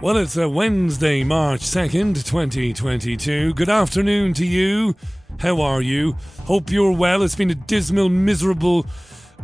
Well, it's a Wednesday, March 2nd, 2022. Good afternoon to you. How are you? Hope you're well. It's been a dismal, miserable,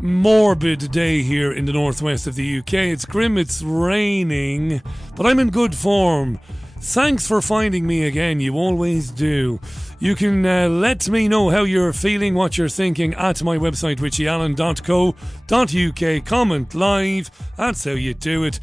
morbid day here in the northwest of the UK. It's grim, it's raining, but I'm in good form. Thanks for finding me again. You always do. You can uh, let me know how you're feeling, what you're thinking at my website, richieallen.co.uk. Comment live. That's how you do it.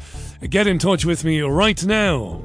Get in touch with me right now.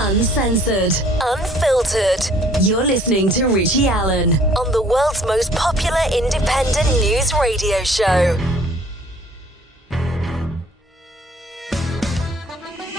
Uncensored, unfiltered. You're listening to Richie Allen on the world's most popular independent news radio show.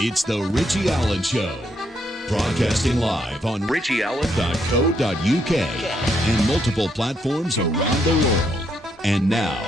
It's the Richie Allen Show. Broadcasting live on richieallen.co.uk and multiple platforms around the world. And now,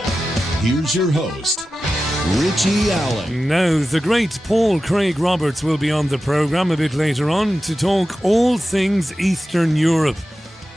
here's your host, Richie Allen. Now, the great Paul Craig Roberts will be on the programme a bit later on to talk all things Eastern Europe.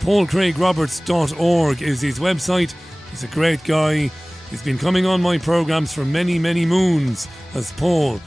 PaulCraigRoberts.org is his website. He's a great guy. He's been coming on my programmes for many, many moons as Paul.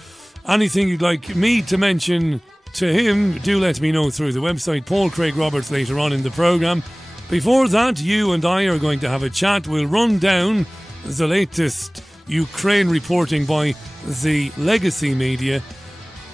Anything you'd like me to mention to him, do let me know through the website. Paul Craig Roberts later on in the programme. Before that, you and I are going to have a chat. We'll run down the latest Ukraine reporting by the legacy media,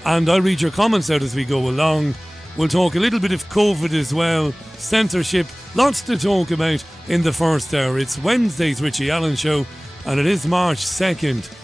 and I'll read your comments out as we go along. We'll talk a little bit of COVID as well, censorship, lots to talk about in the first hour. It's Wednesday's Richie Allen Show, and it is March 2nd.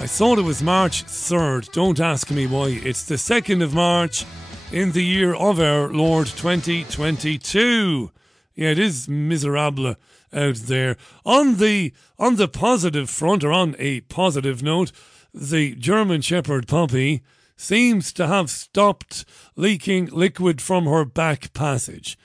I thought it was March 3rd. Don't ask me why. It's the 2nd of March in the year of our Lord 2022. Yeah, it is miserable out there. On the on the positive front, or on a positive note, the German Shepherd puppy seems to have stopped leaking liquid from her back passage.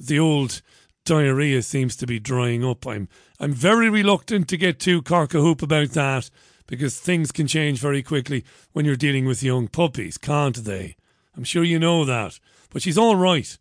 The old diarrhea seems to be drying up. I'm I'm very reluctant to get too cock a hoop about that because things can change very quickly when you're dealing with young puppies, can't they? I'm sure you know that. But she's all right.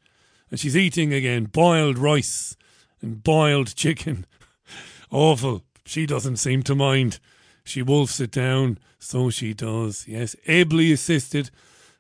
And she's eating again boiled rice and boiled chicken. Awful. She doesn't seem to mind. She wolfs it down. So she does. Yes, ably assisted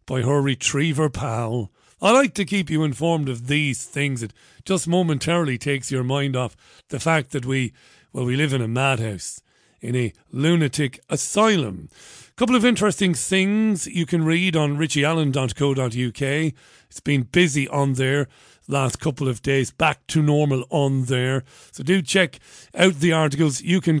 by her retriever pal. I like to keep you informed of these things. It just momentarily takes your mind off the fact that we, well, we live in a madhouse in a lunatic asylum. A couple of interesting things you can read on richieallen.co.uk. It's been busy on there last couple of days, back to normal on there. So do check out the articles. You can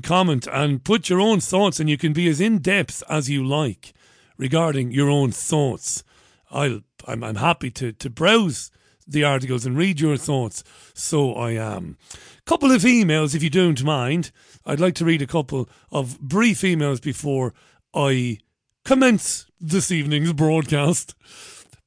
comment and put your own thoughts, and you can be as in depth as you like regarding your own thoughts. I'm, I'm happy to, to browse the articles and read your thoughts. So I am. Couple of emails, if you don't mind. I'd like to read a couple of brief emails before I commence this evening's broadcast.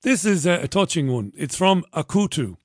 This is a, a touching one. It's from Akutu.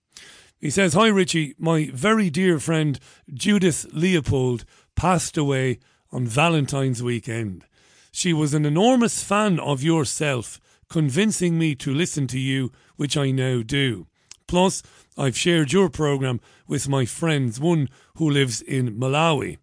He says, Hi Richie, my very dear friend Judith Leopold passed away on Valentine's weekend. She was an enormous fan of yourself, convincing me to listen to you, which I now do. Plus, I've shared your program with my friends, one who lives in Malawi.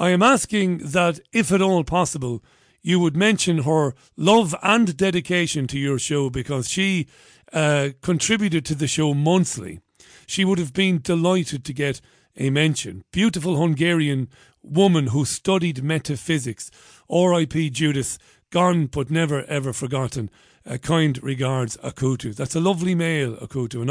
I am asking that, if at all possible, you would mention her love and dedication to your show because she uh, contributed to the show monthly. She would have been delighted to get a mention. Beautiful Hungarian woman who studied metaphysics. R.I.P. Judith, gone but never ever forgotten. Uh, kind regards, Akutu. That's a lovely mail, Akutu. And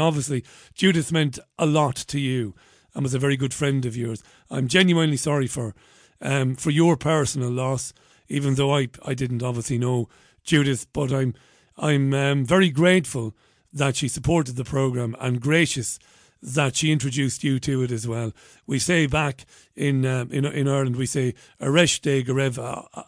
obviously, Judith meant a lot to you and was a very good friend of yours. I'm genuinely sorry for um, for your personal loss, even though I, I didn't obviously know Judith, but I'm I'm um, very grateful that she supported the program and gracious that she introduced you to it as well. We say back in uh, in in Ireland, we say Aresh de Garev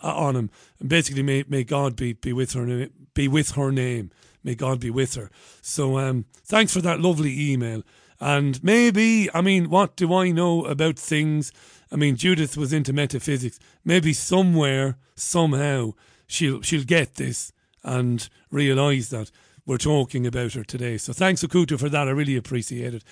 on him, and basically may may God be be with her be with her name. May God be with her. So um, thanks for that lovely email. And maybe, I mean, what do I know about things? I mean, Judith was into metaphysics. Maybe somewhere, somehow, she'll she'll get this and realise that we're talking about her today. So thanks, Akutu, for that. I really appreciate it.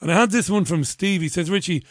And I had this one from Steve. He says, Richie,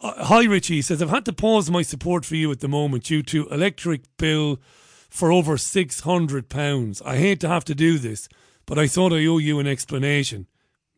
uh, hi, Richie. He says, I've had to pause my support for you at the moment due to electric bill for over £600. I hate to have to do this, but I thought I owe you an explanation.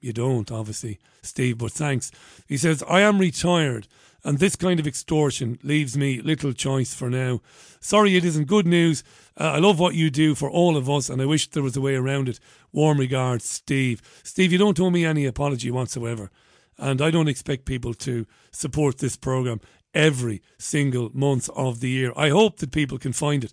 You don't, obviously, Steve, but thanks. He says, I am retired, and this kind of extortion leaves me little choice for now. Sorry it isn't good news. Uh, I love what you do for all of us, and I wish there was a way around it. Warm regards, Steve. Steve, you don't owe me any apology whatsoever. And I don't expect people to support this program every single month of the year. I hope that people can find it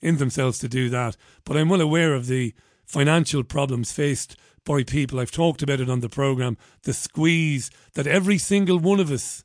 in themselves to do that. But I'm well aware of the financial problems faced by people. I've talked about it on the program. The squeeze that every single one of us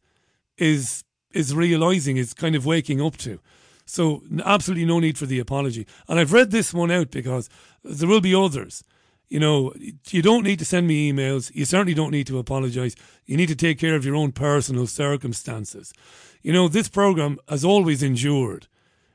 is is realizing is kind of waking up to. So absolutely no need for the apology. And I've read this one out because there will be others. You know, you don't need to send me emails. You certainly don't need to apologize. You need to take care of your own personal circumstances. You know, this program has always endured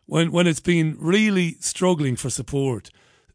when when it's been really struggling for support.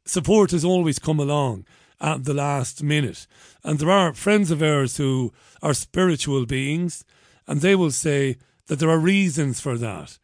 Support has always come along at the last minute. And there are friends of ours who are spiritual beings, and they will say that there are reasons for that.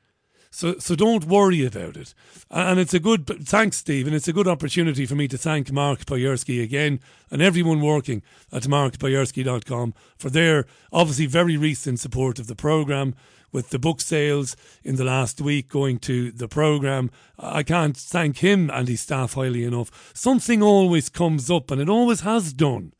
So, so don't worry about it. And it's a good, thanks, Steve, and it's a good opportunity for me to thank Mark Boyarsky again and everyone working at markboyarsky.com for their obviously very recent support of the programme with the book sales in the last week going to the programme. I can't thank him and his staff highly enough. Something always comes up, and it always has done.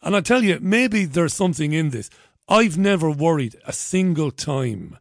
And I tell you, maybe there's something in this. I've never worried a single time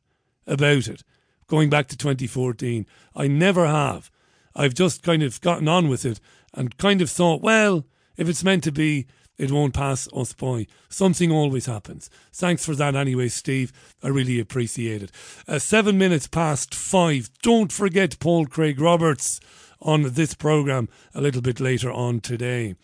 about it going back to 2014. I never have. I've just kind of gotten on with it and kind of thought, well, if it's meant to be, it won't pass us by. Something always happens. Thanks for that anyway, Steve. I really appreciate it. Uh, seven minutes past five. Don't forget Paul Craig Roberts on this programme a little bit later on today.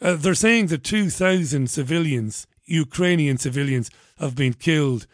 Uh, they're saying that 2,000 civilians, Ukrainian civilians, have been killed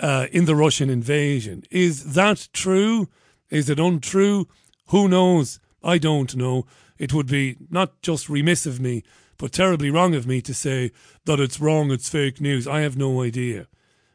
uh, in the Russian invasion. Is that true? Is it untrue? Who knows? I don't know. It would be not just remiss of me but terribly wrong of me to say that it's wrong, it's fake news. I have no idea.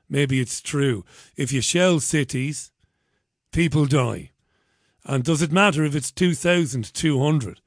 Maybe it's true. If you shell cities, people die. And does it matter if it's 2,200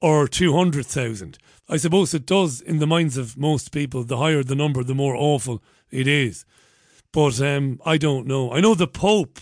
or 200,000? I suppose it does in the minds of most people. The higher the number, the more awful it is. But um, I don't know. I know the Pope,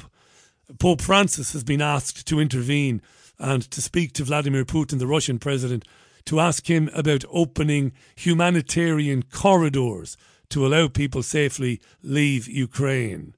Pope Francis, has been asked to intervene and to speak to Vladimir Putin, the Russian president, to ask him about opening humanitarian corridors to allow people safely leave Ukraine.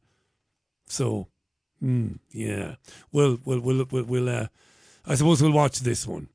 So, mm, yeah, we'll we'll we'll we'll, we'll uh, I suppose we'll watch this one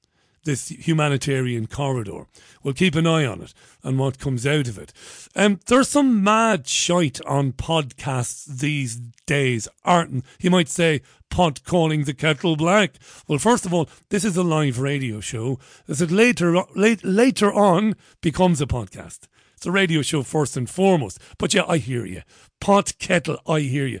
this humanitarian corridor. We'll keep an eye on it and what comes out of it. Um, there's some mad shite on podcasts these days, aren't you might say pot calling the kettle black. Well, first of all, this is a live radio show. As it later late, later on becomes a podcast. It's a radio show first and foremost. But yeah, I hear you. Pot kettle, I hear you.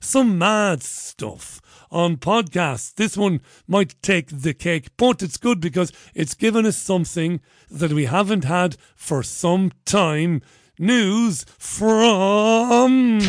Some mad stuff on podcasts. This one might take the cake, but it's good because it's given us something that we haven't had for some time. News from.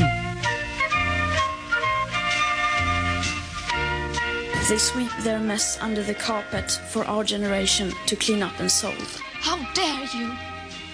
They sweep their mess under the carpet for our generation to clean up and solve. How dare you!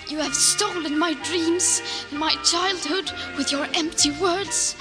You have stolen my dreams, my childhood, with your empty words.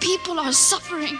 People are suffering.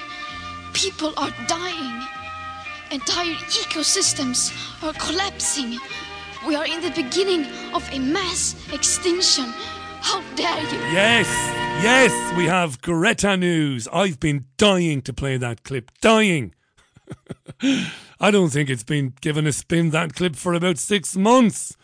People are dying. Entire ecosystems are collapsing. We are in the beginning of a mass extinction. How dare you? Yes, yes, we have Greta news. I've been dying to play that clip. Dying. I don't think it's been given a spin that clip for about six months.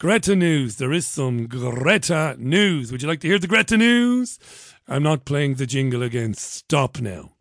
Greta news. There is some Greta news. Would you like to hear the Greta news? I'm not playing the jingle again. Stop now.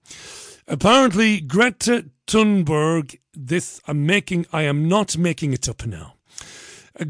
Apparently, Greta Thunberg, this I'm making, I am not making it up now.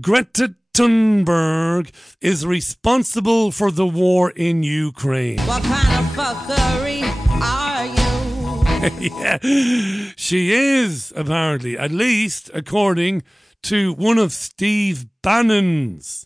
Greta Thunberg is responsible for the war in Ukraine. What kind of fuckery are you? yeah, she is, apparently, at least according to one of Steve Bannon's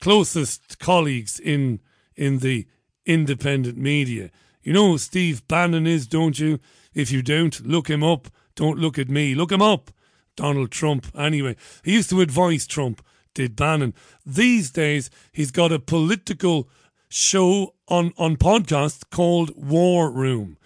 closest colleagues in in the independent media. You know who Steve Bannon is, don't you? If you don't, look him up. Don't look at me. Look him up. Donald Trump. Anyway, he used to advise Trump, did Bannon. These days, he's got a political show on, on podcast called War Room.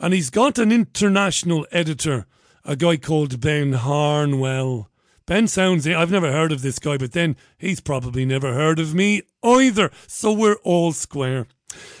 And he's got an international editor, a guy called Ben Harnwell. Ben sounds, I've never heard of this guy, but then he's probably never heard of me either. So we're all square.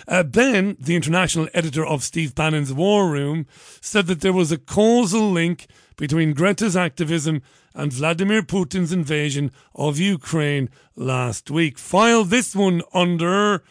Uh, ben, the international editor of Steve Bannon's War Room, said that there was a causal link between Greta's activism and Vladimir Putin's invasion of Ukraine last week. File this one under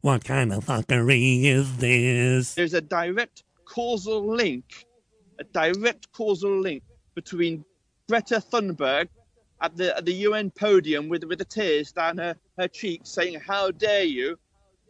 what kind of fuckery is this? There's a direct causal link, a direct causal link between Greta Thunberg at the at the UN podium with with the tears down her, her cheeks saying, How dare you?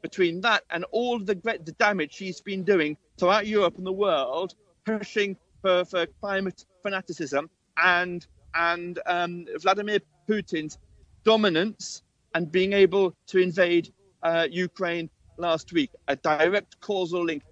Between that and all the, the damage she's been doing throughout Europe and the world, pushing for, for climate fanaticism and and um, Vladimir Putin's dominance and being able to invade uh, Ukraine last week. A direct causal link.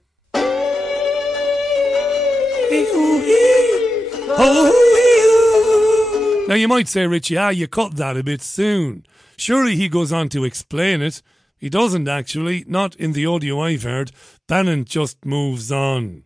Now you might say, Richie, ah, you cut that a bit soon. Surely he goes on to explain it. He doesn't actually, not in the audio I've heard. Bannon just moves on.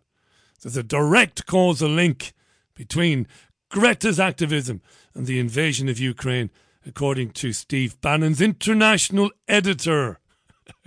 There's a direct causal link between Greta's activism and the invasion of Ukraine, according to Steve Bannon's international editor.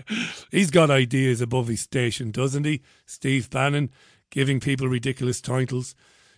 He's got ideas above his station, doesn't he? Steve Bannon, giving people ridiculous titles.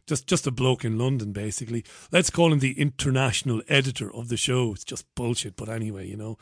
Just, just a bloke in London, basically. Let's call him the international editor of the show. It's just bullshit, but anyway, you know.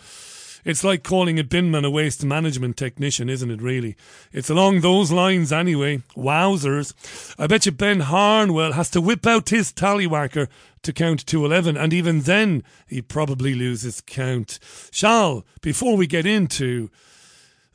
It's like calling a binman a waste management technician, isn't it, really? It's along those lines anyway. Wowzers. I bet you Ben Harnwell has to whip out his tallywhacker to count to 11, and even then he'd probably loses count. Shall, before we get into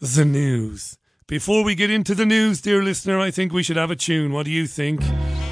the news, before we get into the news, dear listener, I think we should have a tune. What do you think?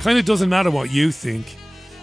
Kind of doesn't matter what you think.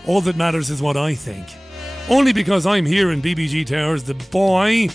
All that matters is what I think. Only because I'm here in BBG Towers, the boy.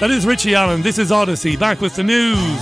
That is Richie Allen. This is Odyssey. Back with the news.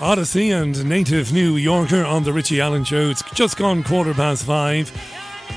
Odyssey and native New Yorker on the Richie Allen Show. It's just gone quarter past five.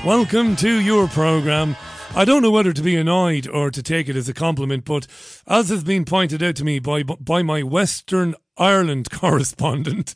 Welcome to your program. I don't know whether to be annoyed or to take it as a compliment, but as has been pointed out to me by by my Western Ireland correspondent,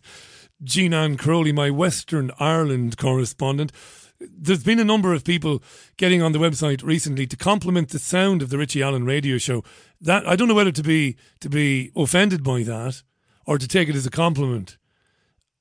Jean Crowley, my Western Ireland correspondent, there's been a number of people getting on the website recently to compliment the sound of the Richie Allen radio show. That I don't know whether to be to be offended by that or to take it as a compliment.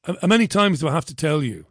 How many times do I have to tell you?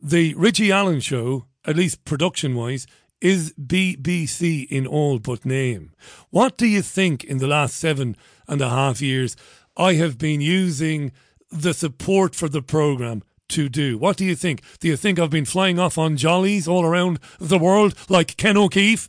The Richie Allen show, at least production wise, is BBC in all but name. What do you think in the last seven and a half years I have been using the support for the programme to do? What do you think? Do you think I've been flying off on jollies all around the world like Ken O'Keefe?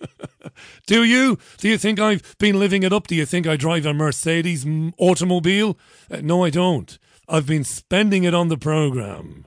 do you? Do you think I've been living it up? Do you think I drive a Mercedes automobile? Uh, no, I don't. I've been spending it on the programme.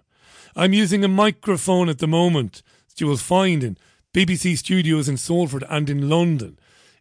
I'm using a microphone at the moment you will find in BBC studios in Salford and in London.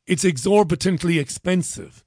It's exorbitantly expensive.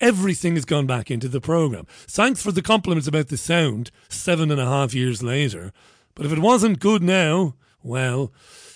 Everything has gone back into the programme. Thanks for the compliments about the sound seven and a half years later. But if it wasn't good now, well,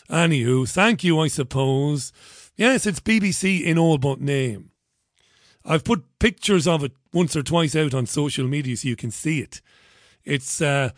anywho, thank you, I suppose. Yes, it's BBC in all but name. I've put pictures of it once or twice out on social media so you can see it. It's uh,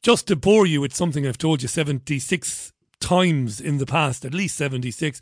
just to bore you, it's something I've told you 76 times in the past, at least 76.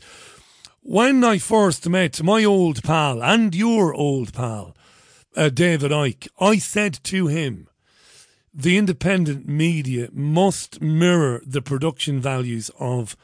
When I first met my old pal and your old pal, uh, David Icke, I said to him, the independent media must mirror the production values of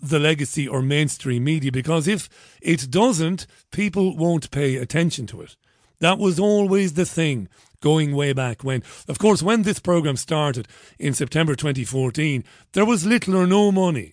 the legacy or mainstream media because if it doesn't, people won't pay attention to it. That was always the thing going way back when. Of course, when this program started in September 2014, there was little or no money.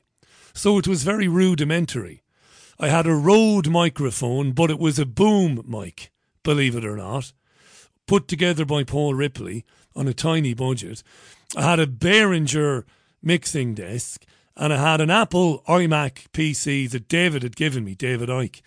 So it was very rudimentary. I had a Rode microphone, but it was a boom mic, believe it or not, put together by Paul Ripley on a tiny budget. I had a Behringer mixing desk, and I had an Apple iMac PC that David had given me, David Icke.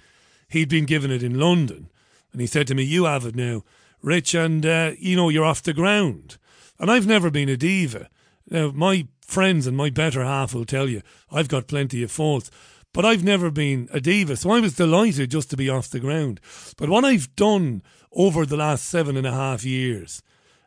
He'd been given it in London, and he said to me, You have it now, Rich, and uh, you know, you're off the ground. And I've never been a diva. Now, my friends and my better half will tell you I've got plenty of faults, but I've never been a diva. So I was delighted just to be off the ground. But what I've done over the last seven and a half years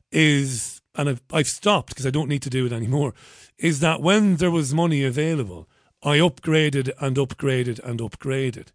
is, and I've, I've stopped because I don't need to do it anymore, is that when there was money available, I upgraded and upgraded and upgraded.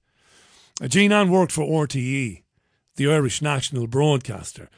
Jean worked for RTE, the Irish national broadcaster,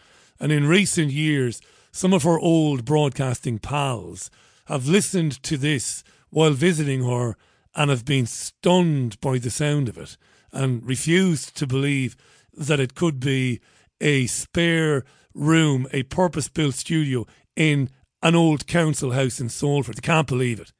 and in recent years, some of her old broadcasting pals have listened to this while visiting her and have been stunned by the sound of it and refused to believe that it could be a spare room, a purpose built studio in an old council house in Salford. They can't believe it.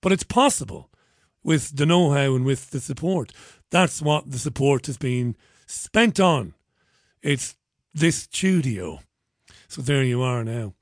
But it's possible with the know how and with the support. That's what the support has been spent on. It's this studio. So there you are now.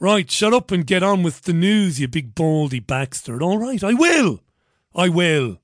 Right, shut up and get on with the news, you big baldy Baxter. All right, I will. I will.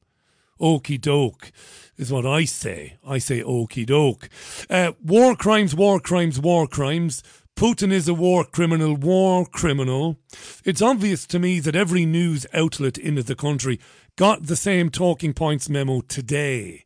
Okie doke is what I say. I say okie doke. Uh, war crimes, war crimes, war crimes. Putin is a war criminal, war criminal. It's obvious to me that every news outlet in the country got the same talking points memo today.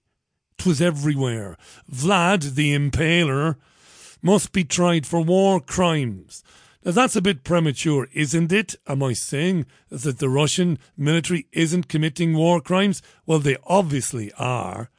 'Twas everywhere. Vlad, the impaler, must be tried for war crimes. Now that's a bit premature, isn't it? Am I saying that the Russian military isn't committing war crimes? Well, they obviously are.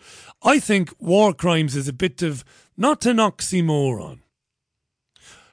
I think war crimes is a bit of not an oxymoron.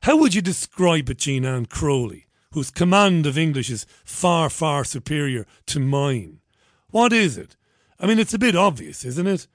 How would you describe it, Jean Ann Crowley, whose command of English is far, far superior to mine? What is it? I mean, it's a bit obvious, isn't it?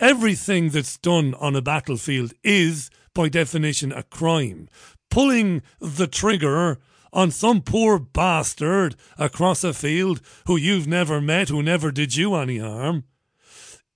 Everything that's done on a battlefield is, by definition, a crime. Pulling the trigger on some poor bastard across a field who you've never met, who never did you any harm,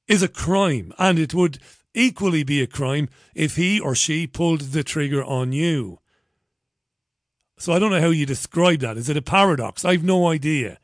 is a crime. And it would equally be a crime if he or she pulled the trigger on you. So I don't know how you describe that. Is it a paradox? I've no idea.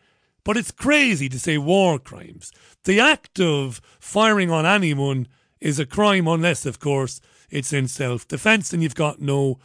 But it's crazy to say war crimes. The act of firing on anyone is a crime unless, of course, it's in self defense and you've got no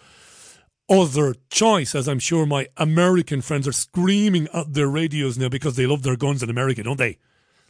other choice, as I'm sure my American friends are screaming at their radios now because they love their guns in America, don't they?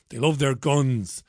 They love their guns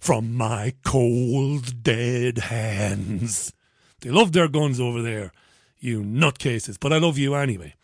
from my cold, dead hands. They love their guns over there, you nutcases, but I love you anyway.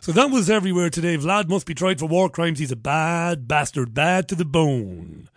So that was everywhere today. Vlad must be tried for war crimes. He's a bad bastard, bad to the bone.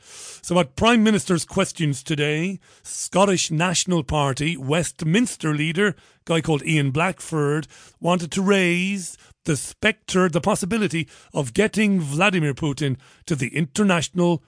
So at Prime Minister's questions today, Scottish National Party Westminster leader, guy called Ian Blackford, wanted to raise the spectre, the possibility of getting Vladimir Putin to the International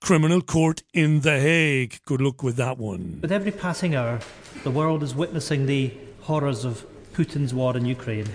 Criminal Court in The Hague. Good luck with that one. With every passing hour, the world is witnessing the horrors of Putin's war in Ukraine.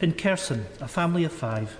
In Kherson, a family of five,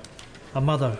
a mother,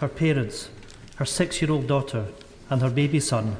her parents, her six year old daughter, and her baby son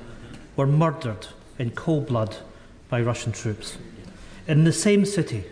were murdered in cold blood by Russian troops. In the same city,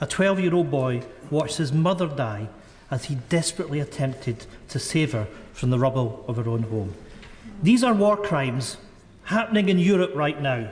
a 12 year old boy watched his mother die as he desperately attempted to save her from the rubble of her own home. These are war crimes happening in Europe right now.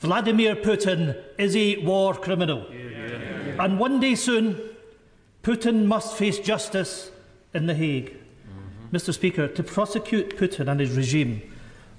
Vladimir Putin is a war criminal. And one day soon, Putin must face justice in The Hague. Mm-hmm. Mr. Speaker, to prosecute Putin and his regime,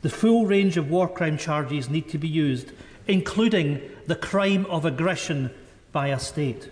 the full range of war crime charges need to be used, including the crime of aggression by a state.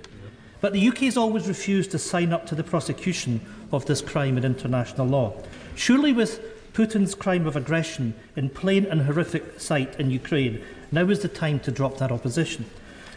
But the UK has always refused to sign up to the prosecution of this crime in international law. Surely, with Putin's crime of aggression in plain and horrific sight in Ukraine, now is the time to drop that opposition.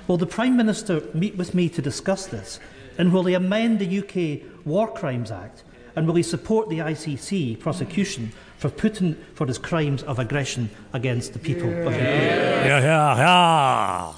Will the Prime Minister meet with me to discuss this? And will he amend the UK War Crimes Act? And will he support the ICC prosecution for Putin for his crimes of aggression against the people yeah. of Ukraine? Yeah, yeah, yeah.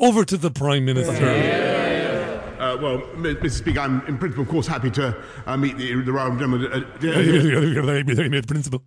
Over to the Prime Minister. Uh, well, Mr. Speaker, I'm in principle, of course, happy to uh, meet the, the royal gentleman at,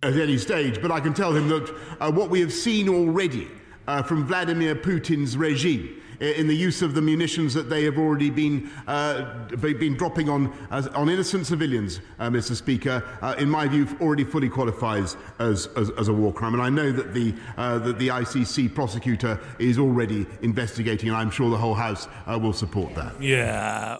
at, any stage, but I can tell him that uh, what we have seen already uh, from Vladimir Putin's regime in the use of the munitions that they have already been, uh, been dropping on, as, on innocent civilians, uh, Mr. Speaker, uh, in my view, already fully qualifies as, as, as, a war crime. And I know that the, uh, that the ICC prosecutor is already investigating, and I'm sure the whole House uh, will support that. Yeah,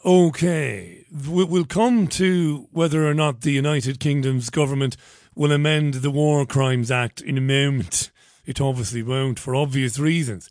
okay. We'll come to whether or not the United Kingdom's government will amend the War Crimes Act in a moment. It obviously won't for obvious reasons.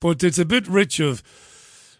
But it's a bit rich of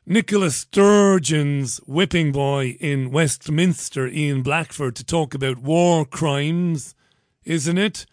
Nicola Sturgeon's whipping boy in Westminster, Ian Blackford, to talk about war crimes, isn't it?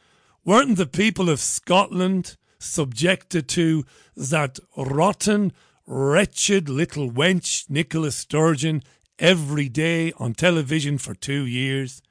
Weren't the people of Scotland subjected to that rotten, wretched little wench, Nicola Sturgeon, every day on television for two years?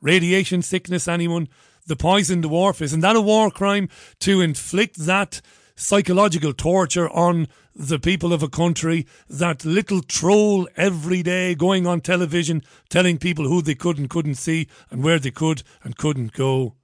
Radiation sickness, anyone? the poison dwarf. Isn't that a war crime to inflict that psychological torture on the people of a country? That little troll every day going on television telling people who they could and couldn't see and where they could and couldn't go.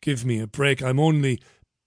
Give me a break. I'm only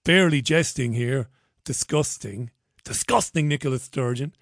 barely jesting here. Disgusting. Disgusting, Nicola Sturgeon.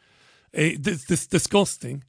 Uh, this, this disgusting.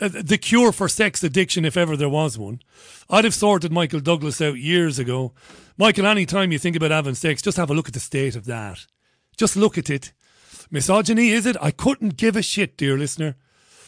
Uh, the cure for sex addiction, if ever there was one. I'd have sorted Michael Douglas out years ago. Michael, any time you think about having sex, just have a look at the state of that. Just look at it. Misogyny, is it? I couldn't give a shit, dear listener.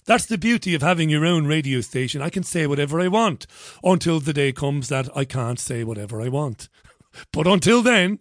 That's the beauty of having your own radio station. I can say whatever I want until the day comes that I can't say whatever I want. but until then,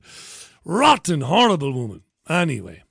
rotten, horrible woman. Anyway,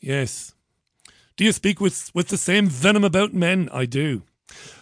yes, do you speak with, with the same venom about men? I do.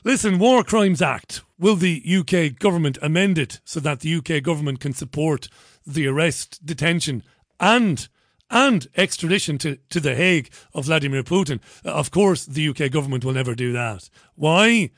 Listen, War Crimes Act. Will the UK government amend it so that the UK government can support the arrest, detention, and and extradition to, to The Hague of Vladimir Putin? Uh, of course, the UK government will never do that. Why?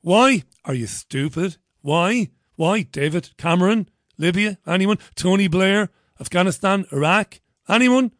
Why? Are you stupid? Why? Why? David Cameron? Libya? Anyone? Tony Blair? Afghanistan? Iraq? Anyone?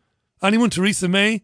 Anyone? Theresa May?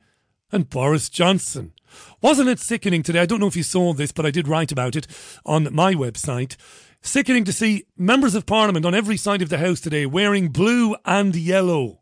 and Boris Johnson. Wasn't it sickening today? I don't know if you saw this, but I did write about it on my website. Sickening to see members of parliament on every side of the house today wearing blue and yellow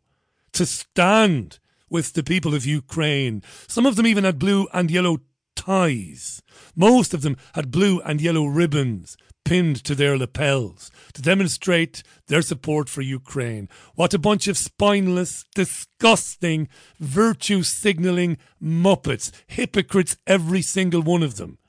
to stand with the people of Ukraine. Some of them even had blue and yellow ties. Most of them had blue and yellow ribbons pinned to their lapels to demonstrate their support for Ukraine. What a bunch of spineless, disgusting, virtue signalling muppets, hypocrites, every single one of them.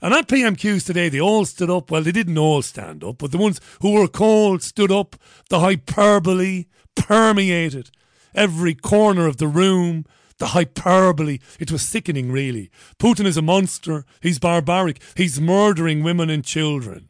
And at PMQs today, they all stood up. Well, they didn't all stand up, but the ones who were called stood up. The hyperbole permeated every corner of the room the hyperbole. It was sickening, really. Putin is a monster. He's barbaric. He's murdering women and children.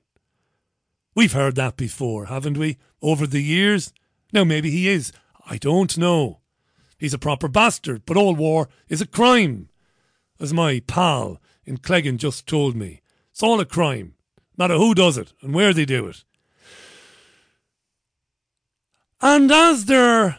We've heard that before, haven't we? Over the years? Now, maybe he is. I don't know. He's a proper bastard, but all war is a crime. As my pal in Cleggan just told me. It's all a crime. No matter who does it and where they do it. And as they're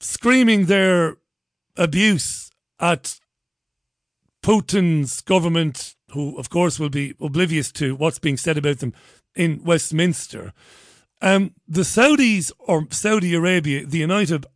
screaming their abuse at Putin's government, who of course will be oblivious to what's being said about them in Westminster. Um, the Saudis or Saudi Arabia, the United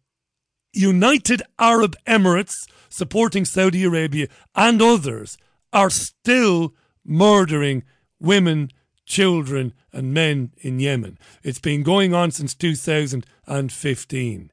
United Arab Emirates, supporting Saudi Arabia and others, are still murdering women, children, and men in Yemen. It's been going on since 2015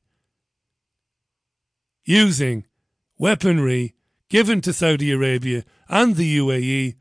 using weaponry given to Saudi Arabia and the UAE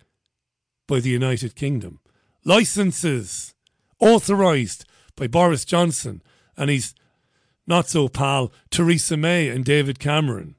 by the United Kingdom. Licenses authorised by Boris Johnson and his not so pal Theresa May and David Cameron.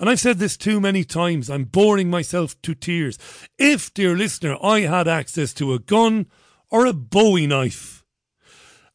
And I've said this too many times, I'm boring myself to tears. If, dear listener, I had access to a gun or a bowie knife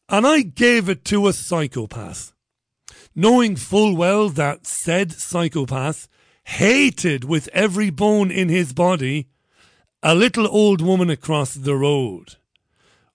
and I gave it to a psychopath, knowing full well that said psychopath hated with every bone in his body a little old woman across the road.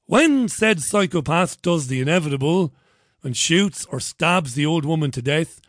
When said psychopath does the inevitable and shoots or stabs the old woman to death,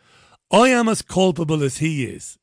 I am as culpable as he is.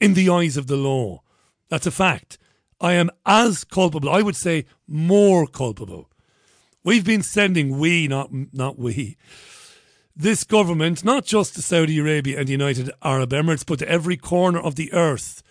In the eyes of the law. That's a fact. I am as culpable. I would say more culpable. We've been sending we, not not we, this government, not just to Saudi Arabia and the United Arab Emirates, but to every corner of the earth,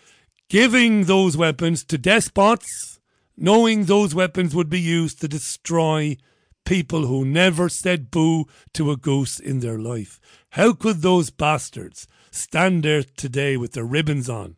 giving those weapons to despots, knowing those weapons would be used to destroy people who never said boo to a goose in their life. How could those bastards stand there today with their ribbons on,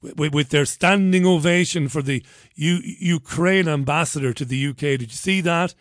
with, with their standing ovation for the U- Ukraine ambassador to the UK? Did you see that?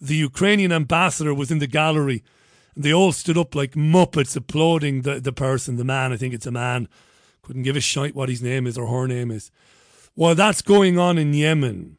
The Ukrainian ambassador was in the gallery they all stood up like muppets applauding the, the person, the man. I think it's a man. Couldn't give a shite what his name is or her name is. While that's going on in Yemen,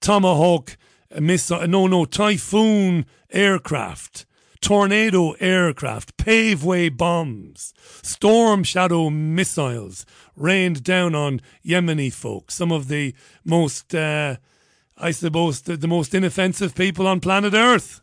Tomahawk missile, no, no, Typhoon aircraft, tornado aircraft, paveway bombs, storm shadow missiles rained down on Yemeni folk, some of the most, uh, I suppose, the, the most inoffensive people on planet Earth.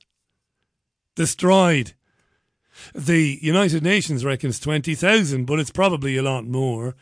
Destroyed. The United Nations reckons 20,000, but it's probably a lot more.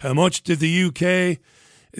How much did the UK,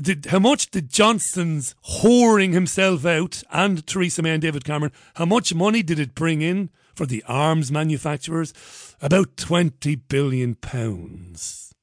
did, how much did Johnson's whoring himself out and Theresa May and David Cameron, how much money did it bring in for the arms manufacturers? About 20 billion pounds.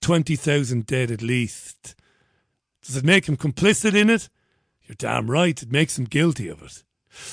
20,000 dead at least. Does it make him complicit in it? You're damn right, it makes him guilty of it.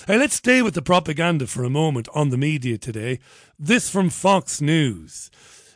Hey, let's stay with the propaganda for a moment on the media today. This from Fox News.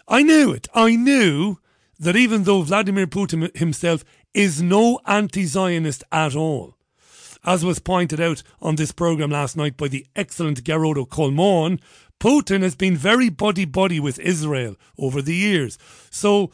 I knew it. I knew that even though Vladimir Putin himself is no anti Zionist at all, as was pointed out on this programme last night by the excellent Gerardo Colmon, Putin has been very buddy buddy with Israel over the years. So,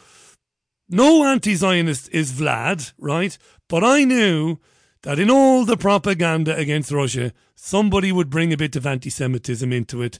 no anti Zionist is Vlad, right? But I knew that in all the propaganda against Russia, somebody would bring a bit of anti Semitism into it.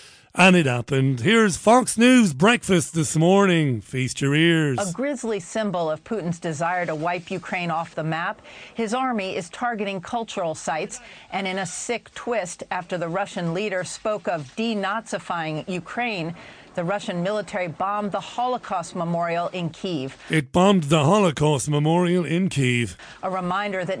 And it happened. Here's Fox News breakfast this morning. Feast your ears. A grisly symbol of Putin's desire to wipe Ukraine off the map. His army is targeting cultural sites. And in a sick twist, after the Russian leader spoke of denazifying Ukraine, the Russian military bombed the Holocaust Memorial in Kiev. It bombed the Holocaust Memorial in Kiev. A reminder that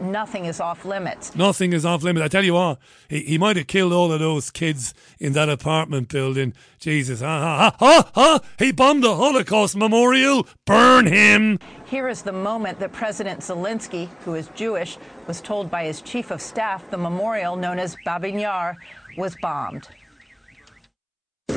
nothing is off limits. Nothing is off limits. I tell you what, he, he might have killed all of those kids in that apartment building. Jesus, ha ha ha ha! He bombed the Holocaust Memorial. Burn him! Here is the moment that President Zelensky, who is Jewish, was told by his chief of staff the memorial known as Babin Yar was bombed.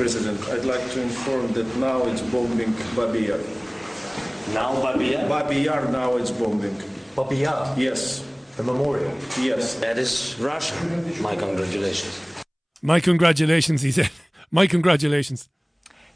President, I'd like to inform that now it's bombing Babi Yar. Now Babi Yar? Babi Yar now it's bombing. Babi Yar? Yes. The memorial? Yes. That is Russia. My congratulations. My congratulations, he said. My congratulations.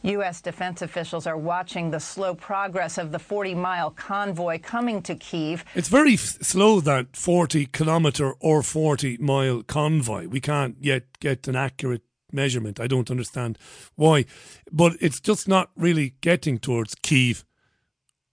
U.S. defense officials are watching the slow progress of the 40 mile convoy coming to Kiev. It's very f- slow, that 40 kilometre or 40 mile convoy. We can't yet get an accurate measurement. I don't understand why, but it's just not really getting towards Kiev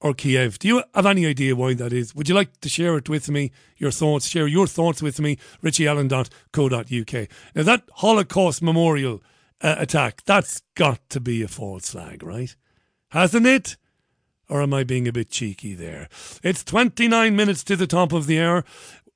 or Kiev. Do you have any idea why that is? Would you like to share it with me? Your thoughts, share your thoughts with me. richieallen.co.uk. Now that Holocaust memorial uh, attack, that's got to be a false flag, right? Hasn't it? Or am I being a bit cheeky there? It's 29 minutes to the top of the hour.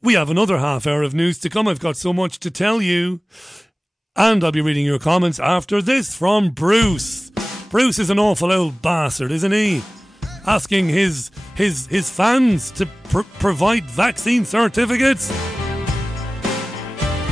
We have another half hour of news to come. I've got so much to tell you. And I'll be reading your comments after this from Bruce. Bruce is an awful old bastard, isn't he? Asking his his his fans to pr- provide vaccine certificates.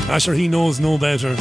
Asher, he knows no better.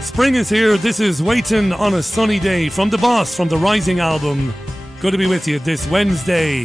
Spring is here. This is Waiting on a Sunny Day from the boss from the Rising album. Good to be with you this Wednesday.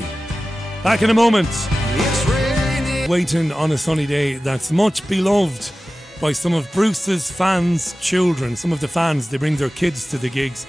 Back in a moment. Waiting on a sunny day that's much beloved by some of Bruce's fans' children. Some of the fans, they bring their kids to the gigs,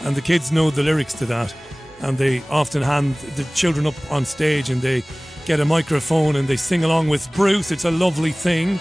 and the kids know the lyrics to that. And they often hand the children up on stage and they get a microphone and they sing along with Bruce. It's a lovely thing.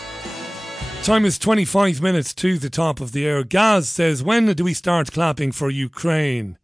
Time is 25 minutes to the top of the air. Gaz says, When do we start clapping for Ukraine?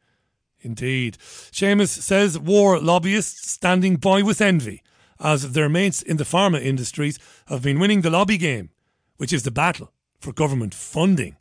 Indeed. Seamus says, War lobbyists standing by with envy as their mates in the pharma industries have been winning the lobby game which is the battle for government funding.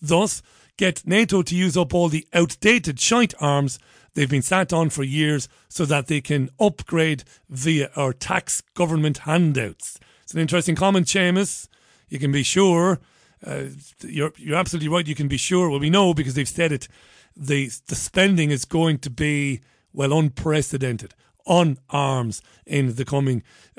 Thus, get NATO to use up all the outdated shite arms they've been sat on for years so that they can upgrade via our tax government handouts. It's an interesting comment, Seamus. You can be sure uh, you're you're absolutely right. You can be sure. Well, we know because they've said it. The the spending is going to be well unprecedented on arms in the coming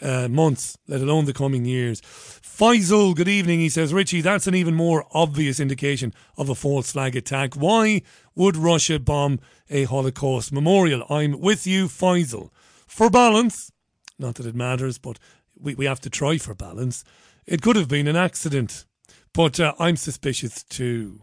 uh, months, let alone the coming years. Faisal, good evening. He says, Richie, that's an even more obvious indication of a false flag attack. Why would Russia bomb a Holocaust memorial? I'm with you, Faisal. For balance, not that it matters, but we, we have to try for balance. It could have been an accident, but uh, I'm suspicious too.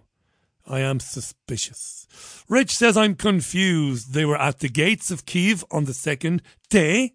I am suspicious. Rich says I'm confused. They were at the gates of Kiev on the second day.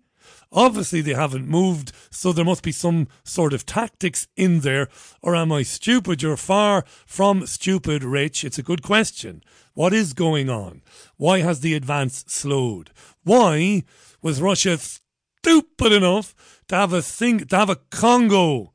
Obviously, they haven't moved, so there must be some sort of tactics in there. Or am I stupid? You're far from stupid, Rich. It's a good question. What is going on? Why has the advance slowed? Why was Russia stupid enough to have a thing, to have a Congo?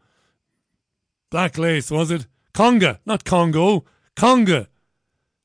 Black lace, was it? Conga, not Congo. Conga.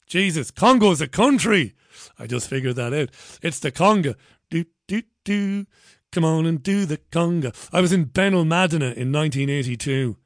Jesus, Congo is a country. I just figured that out. It's the Conga. Do, do, do. Come on and do the conga. I was in Benalmadena in 1982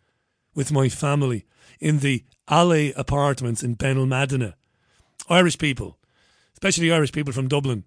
with my family in the Alley apartments in Benalmadena. Irish people, especially Irish people from Dublin,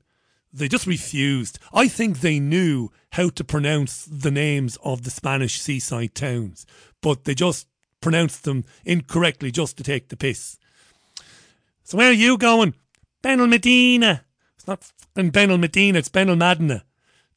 they just refused. I think they knew how to pronounce the names of the Spanish seaside towns, but they just pronounced them incorrectly just to take the piss. So where are you going? Benel Benalmadena. It's not in Benalmadena, it's Benalmadena.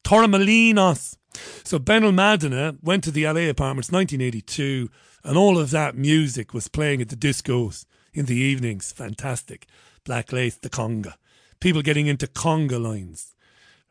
Torremolinos. So Benel Madina went to the LA apartments 1982 and all of that music was playing at the discos in the evenings. Fantastic. Black Lace, the conga. People getting into conga lines.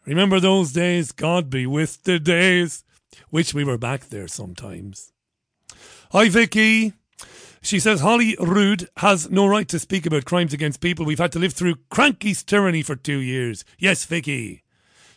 Remember those days? God be with the days. Wish we were back there sometimes. Hi, Vicky. She says Holyrood has no right to speak about crimes against people. We've had to live through Krankie's tyranny for two years. Yes, Vicky.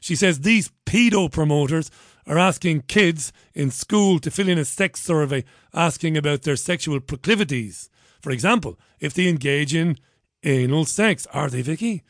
She says these pedo promoters are asking kids in school to fill in a sex survey asking about their sexual proclivities. For example, if they engage in anal sex. Are they, Vicky?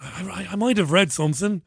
I, I, I might have read something.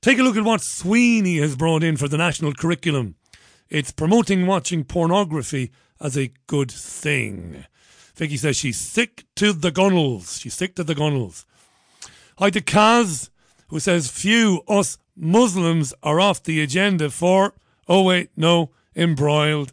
Take a look at what Swinney has brought in for the national curriculum. It's promoting watching pornography as a good thing. Vicky says she's sick to the gunnels. She's sick to the gunnels. Hi to Kaz, who says few us Muslims are off the agenda for. Oh wait, no, embroiled.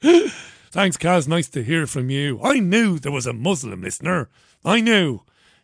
Thanks, Kaz. Nice to hear from you. I knew there was a Muslim listener. I knew.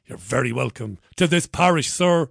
You're very welcome to this parish, sir.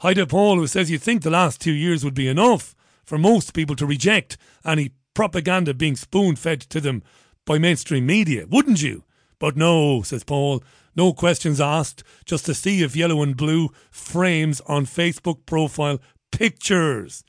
Hi to Paul, who says you think the last two years would be enough for most people to reject any propaganda being spoon fed to them by mainstream media, wouldn't you? But no, says Paul, no questions asked, just a sea of yellow and blue frames on Facebook profile pictures.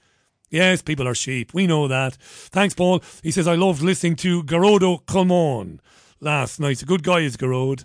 Yes, people are sheep. We know that. Thanks, Paul. He says, I loved listening to Gearóid Ó Colmáin last night. A good guy is Gearóid.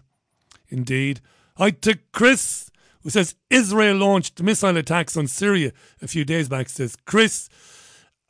Indeed. Hi to Chris, who says Israel launched missile attacks on Syria a few days back, says Chris.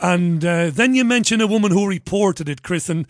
And uh, then you mention a woman who reported it, Chris, and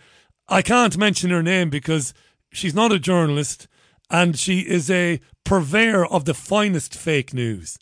I can't mention her name because she's not a journalist and she is a purveyor of the finest fake news,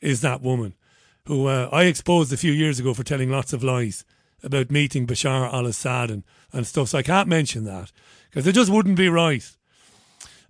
is that woman who uh, I exposed a few years ago for telling lots of lies about meeting Bashar al Assad and, and stuff. So I can't mention that because it just wouldn't be right.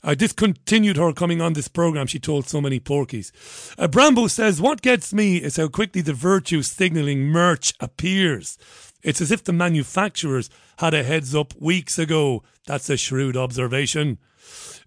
I discontinued her coming on this program, she told so many porkies. Uh, Brambo says, What gets me is how quickly the virtue signalling merch appears. It's as if the manufacturers had a heads up weeks ago. That's a shrewd observation.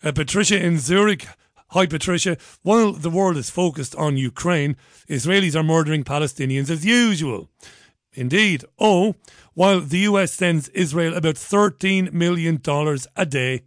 Uh, Patricia in Zurich. Hi, Patricia. While the world is focused on Ukraine, Israelis are murdering Palestinians as usual. Indeed. Oh, while the US sends Israel about $13 million a day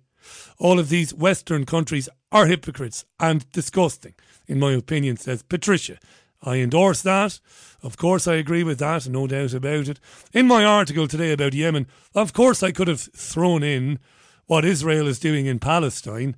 all of these Western countries are hypocrites and disgusting, in my opinion, says Patricia. I endorse that. Of course, I agree with that, no doubt about it. In my article today about Yemen, of course, I could have thrown in what Israel is doing in Palestine.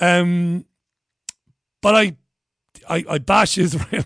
Um, but I, I, I bash Israel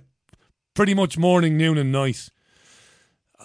pretty much morning, noon, and night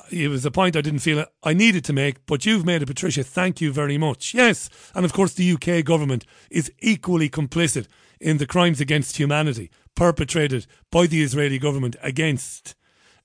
it was a point I didn't feel I needed to make, but you've made it, Patricia. Thank you very much. Yes, and of course, the UK government is equally complicit in the crimes against humanity perpetrated by the Israeli government against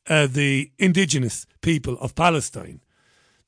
uh, the indigenous people of Palestine,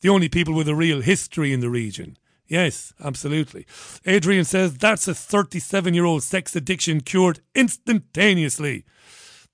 the only people with a real history in the region. Yes, absolutely. Adrian says that's a 37 year old sex addiction cured instantaneously.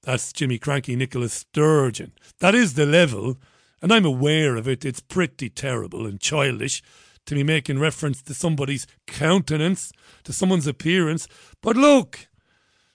That's Jimmy Krankie Nicholas Sturgeon. That is the level, and I'm aware of it. It's pretty terrible and childish to be making reference to somebody's countenance, to someone's appearance. But look,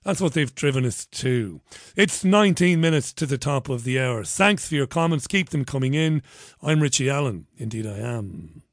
that's what they've driven us to. It's 19 minutes to the top of the hour. Thanks for your comments. Keep them coming in. I'm Richie Allen. Indeed, I am.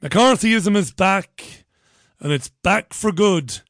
McCarthyism is back, and it's back for good.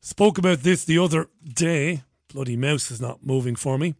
Spoke about this the other day. Bloody mouse is not moving for me.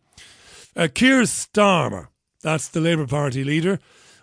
Uh, Keir Starmer, that's the Labour Party leader,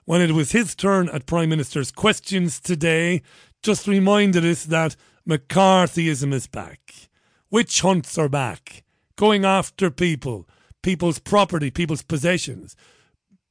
when it was his turn at Prime Minister's questions today, just reminded us that McCarthyism is back. Witch hunts are back. Going after people, people's property, people's possessions,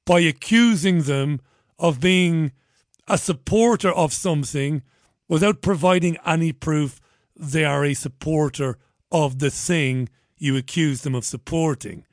by accusing them of being a supporter of something without providing any proof they are a supporter of the thing you accuse them of supporting.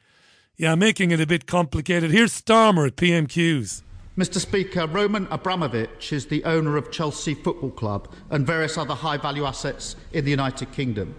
Yeah, making it a bit complicated. Here's Starmer at PMQs. Mr. Speaker, Roman Abramovich is the owner of Chelsea Football Club and various other high value assets in the United Kingdom.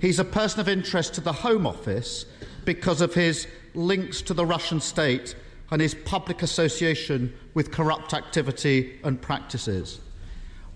He's a person of interest to the Home Office because of his links to the Russian state and his public association with corrupt activity and practices.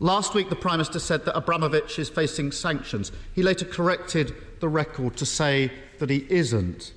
Last week, the Prime Minister said that Abramovich is facing sanctions. He later corrected the record to say that he isn't.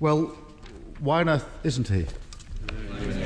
Well, why on earth isn't he?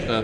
Uh,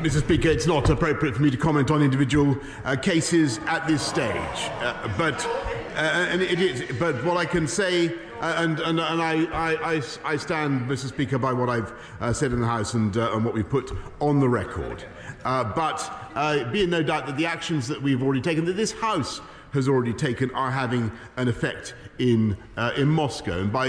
Mr. Speaker, it's not appropriate for me to comment on individual uh, cases at this stage. Uh, but uh, and it is. But what I can say, uh, and and, and I, I, I, stand, Mr. Speaker, by what I've uh, said in the House and, and what we've put on the record. but be in no doubt that the actions that we've already taken, that this House has already taken, are having an effect in in Moscow, and by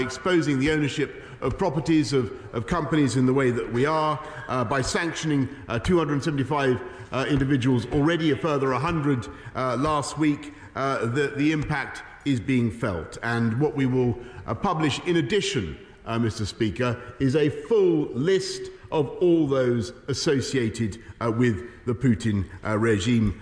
exposing the ownership of properties of, of companies in the way that we are, uh, by sanctioning uh, 275 uh, individuals, already a further 100 uh, last week, uh, the, the impact is being felt. And what we will uh, publish in addition, Mr. Speaker, is a full list of all those associated with the Putin regime.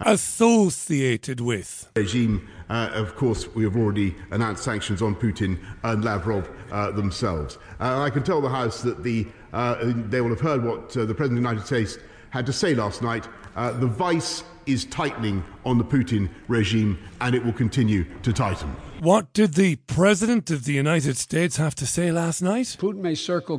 Associated with. Regime uh, of course, we have already announced sanctions on Putin and Lavrov uh, themselves. Uh, I can tell the House that the, uh, they will have heard what uh, the President of the United States had to say last night. Uh, the vice is tightening on the Putin regime, and it will continue to tighten. What did the President of the United States have to say last night? Putin may circle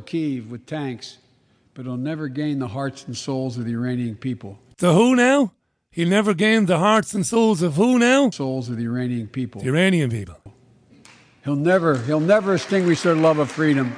Kiev with tanks, but he'll never gain the hearts and souls of the Iranian people. The who now? He'll never gain the hearts and souls of who now? Souls of the Iranian people. The Iranian people. He'll never, he'll never extinguish their love of freedom.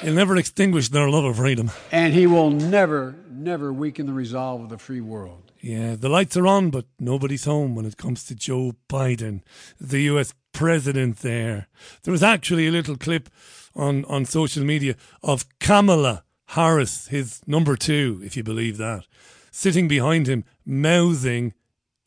He'll never extinguish their love of freedom. And he will never, never weaken the resolve of the free world. Yeah, the lights are on, but nobody's home when it comes to Joe Biden, the US president there. There was actually a little clip on, on social media of Kamala Harris, his number two, if you believe that sitting behind him, mouthing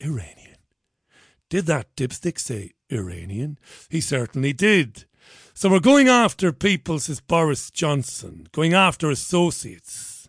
Iranian. Did that dipstick say Iranian? He certainly did. So we're going after people, says Boris Johnson, going after associates.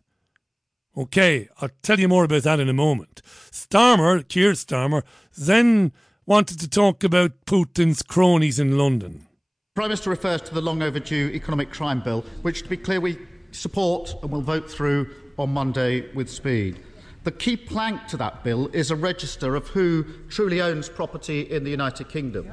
Okay, I'll tell you more about that in a moment. Starmer, Keir Starmer, then wanted to talk about Putin's cronies in London. Prime Minister refers to the long overdue economic crime bill, which, to be clear, we support and will vote through on Monday with speed. The key plank to that bill is a register of who truly owns property in the United Kingdom.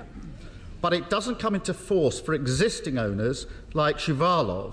But it doesn't come into force for existing owners like Shuvalov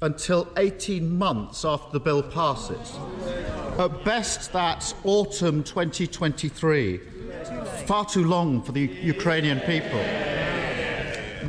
until 18 months after the bill passes. At best, that's autumn 2023. Far too long for the Ukrainian people.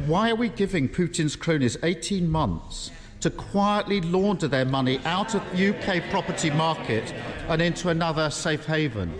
Why are we giving Putin's cronies 18 months to quietly launder their money out of the UK property market and into another safe haven.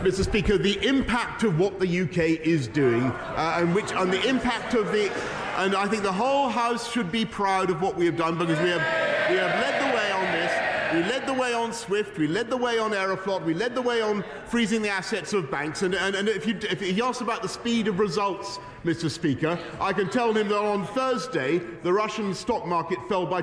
Mr. Speaker, the impact of what the UK is doing, uh, and which, and the impact of the, and I think the whole House should be proud of what we have done because we have, we have led the way on this. We led the way on SWIFT, we led the way on Aeroflot, we led the way on freezing the assets of banks. And, and, and if, you, if you ask about the speed of results Mr. Speaker. I can tell him that on Thursday, the Russian stock market fell by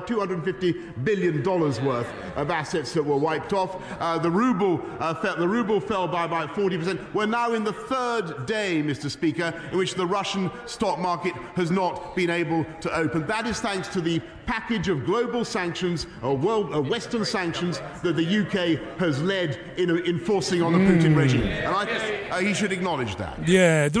$250 billion worth of assets that were wiped off. Uh, the, ruble, uh, fell, the ruble fell by about 40%. We're now in the third day, Mr. Speaker, in which the Russian stock market has not been able to open. That is thanks to the package of global sanctions, uh, world, uh, Western sanctions, that the UK has led in enforcing on the Putin regime. And I, uh, he should acknowledge that. Yeah, there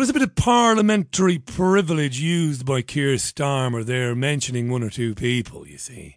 was a bit of parliamentary privilege used by Keir Starmer there, mentioning one or two people, you see.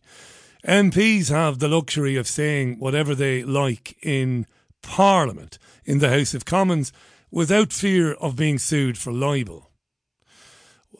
MPs have the luxury of saying whatever they like in Parliament, in the House of Commons, without fear of being sued for libel.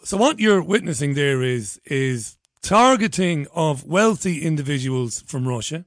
So what you're witnessing there is is targeting of wealthy individuals from Russia,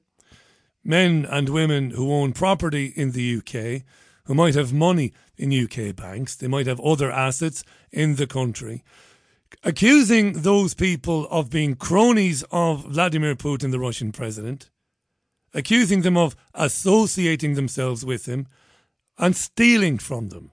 men and women who own property in the UK, who might have money in UK banks, they might have other assets in the country, accusing those people of being cronies of Vladimir Putin, the Russian president, accusing them of associating themselves with him and stealing from them.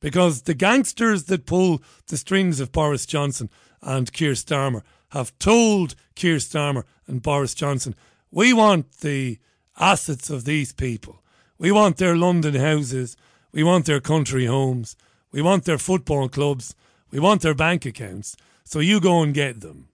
Because the gangsters that pull the strings of Boris Johnson and Keir Starmer have told Keir Starmer and Boris Johnson, we want the assets of these people. We want their London houses. We want their country homes. We want their football clubs. We want their bank accounts. So you go and get them.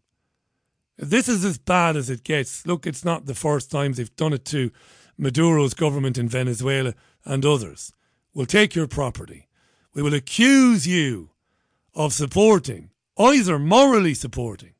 This is as bad as it gets. Look, it's not the first time they've done it to Maduro's government in Venezuela and others. We'll take your property. We will accuse you of supporting, either morally supporting,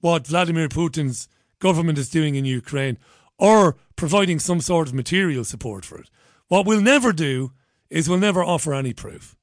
what Vladimir Putin's government is doing in Ukraine or providing some sort of material support for it. What we'll never do is we'll never offer any proof.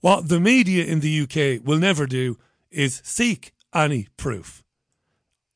What the media in the UK will never do is seek any proof.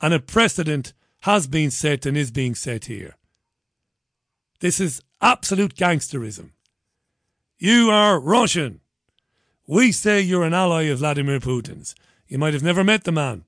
And a precedent has been set and is being set here. This is absolute gangsterism. You are Russian. We say you're an ally of Vladimir Putin's. You might have never met the man.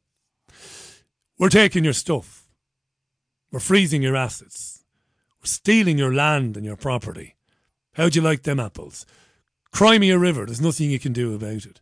We're taking your stuff. We're freezing your assets. We're stealing your land and your property. How'd you like them apples? Cry me a river. There's nothing you can do about it.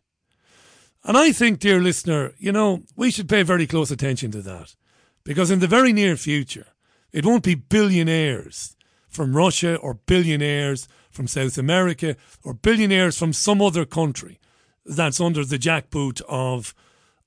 And I think, dear listener, you know, we should pay very close attention to that. Because in the very near future, it won't be billionaires from Russia or billionaires from South America or billionaires from some other country that's under the jackboot of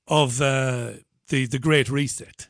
of uh, the the Great Reset.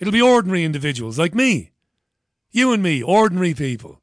It'll be ordinary individuals like me, you and me, ordinary people,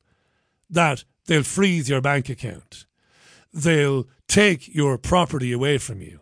that they'll freeze your bank account. They'll take your property away from you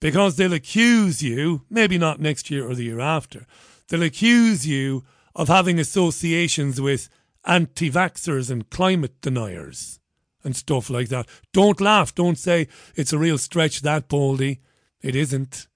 because they'll accuse you, maybe not next year or the year after, they'll accuse you of having associations with anti vaxxers and climate deniers and stuff like that. Don't laugh. Don't say it's a real stretch, that, Baldy. It isn't.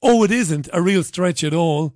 Oh, it isn't a real stretch at all.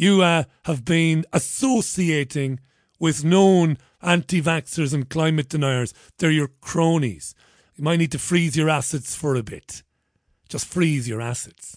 You uh, have been associating with known anti vaxxers and climate deniers. They're your cronies. You might need to freeze your assets for a bit. Just freeze your assets.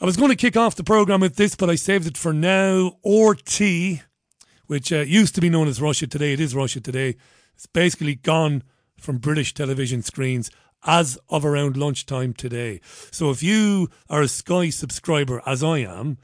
I was going to kick off the programme with this, but I saved it for now. RT, which uh, used to be known as Russia Today, it is Russia Today. It's basically gone from British television screens as of around lunchtime today. So if you are a Sky subscriber, as I am,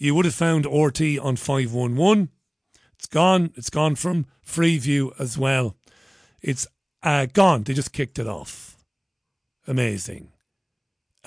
you would have found RT on 511. It's gone. It's gone from Freeview as well. It's uh, gone. They just kicked it off. Amazing.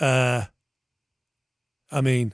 Uh, I mean,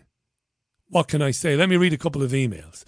what can I say? Let me read a couple of emails.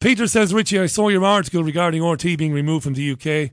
Peter says, Richie, I saw your article regarding RT being removed from the UK,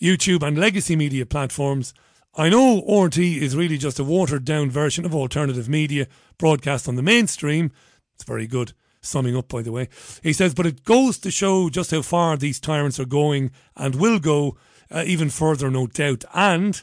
YouTube, and legacy media platforms. I know RT is really just a watered down version of alternative media broadcast on the mainstream. It's very good summing up, by the way. He says, but it goes to show just how far these tyrants are going and will go uh, even further, no doubt. And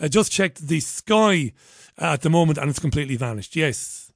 uh, just checked the sky at the moment and it's completely vanished. Yes,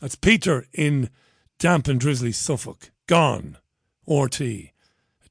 that's Peter in damp and drizzly Suffolk. Gone. RT.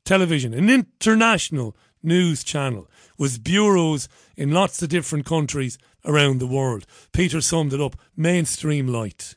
Television, an international news channel with bureaus in lots of different countries around the world. Peter summed it up mainstream light.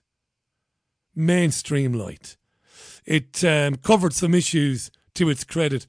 Mainstream light. It um, covered some issues to its credit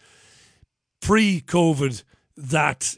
pre COVID that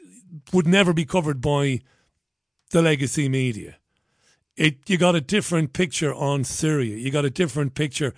would never be covered by the legacy media. It you got a different picture on Syria. You got a different picture,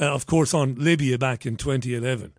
uh, of course, on Libya back in 2011,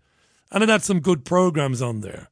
and it had some good programs on there.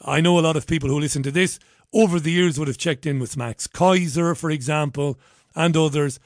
I know a lot of people who listen to this over the years would have checked in with Max Keiser, for example, and others.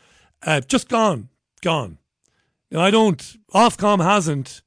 Uh, just gone, gone. Now, I don't. Ofcom hasn't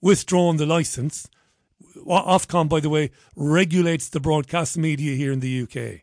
withdrawn the license. Ofcom, by the way, regulates the broadcast media here in the UK.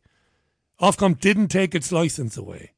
Ofcom didn't take its license away.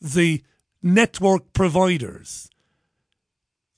The network providers,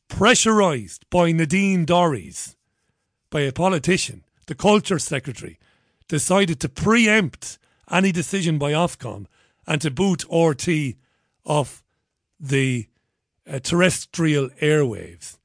pressurised by Nadine Dorries, by a politician, the culture secretary, decided to preempt any decision by Ofcom and to boot RT off the uh, terrestrial airwaves.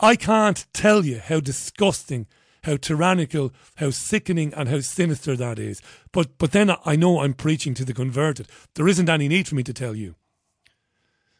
I can't tell you how disgusting, how tyrannical, how sickening, and how sinister that is. But but then I know I'm preaching to the converted. There isn't any need for me to tell you.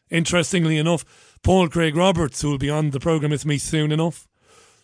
Interestingly enough, Paul Craig Roberts, who will be on the programme with me soon enough,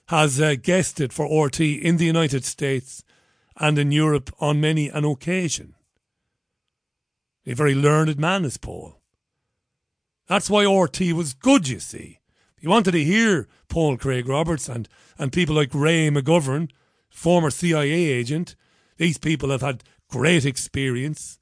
has uh, guested for RT in the United States and in Europe on many an occasion. A very learned man is Paul. That's why RT was good, you see. You wanted to hear Paul Craig Roberts and, and people like Ray McGovern, former CIA agent. These people have had great experience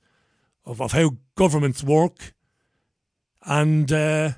of, of how governments work. And uh,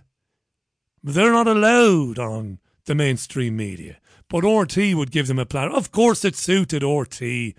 they're not allowed on the mainstream media. But RT would give them a plan. Of course, it suited RT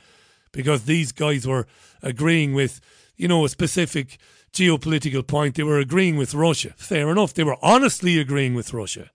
because these guys were agreeing with, you know, a specific geopolitical point. They were agreeing with Russia. Fair enough. They were honestly agreeing with Russia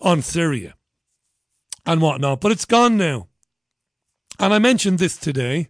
on Syria and whatnot. But it's gone now. And I mentioned this today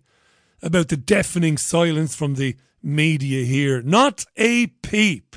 about the deafening silence from the media here. Not a peep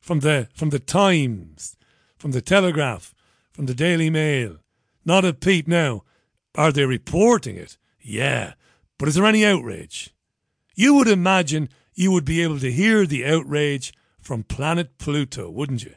from the from the Times, from the Telegraph, from the Daily Mail. Not a peep now. Are they reporting it? Yeah. But is there any outrage? You would imagine you would be able to hear the outrage from planet Pluto, wouldn't you?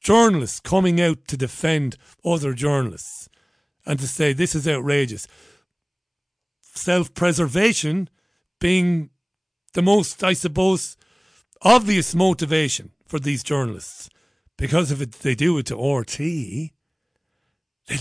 Journalists coming out to defend other journalists and to say this is outrageous. Self preservation being the most, I suppose, obvious motivation for these journalists. Because if it, they do it to RT, they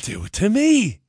do it to me.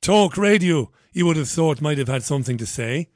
Talk radio, you would have thought might have had something to say.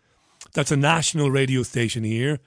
That's a national radio station here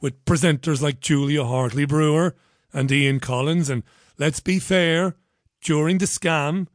with presenters like Julia Hartley Brewer and Ian Collins. And let's be fair, during the scam,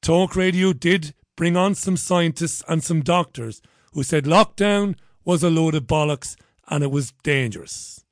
Talk Radio did bring on some scientists and some doctors who said lockdown was a load of bollocks and it was dangerous.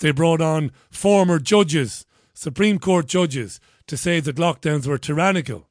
They brought on former judges, Supreme Court judges, to say that lockdowns were tyrannical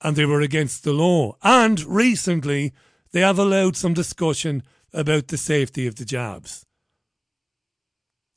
and they were against the law. And recently, they have allowed some discussion about the safety of the jobs.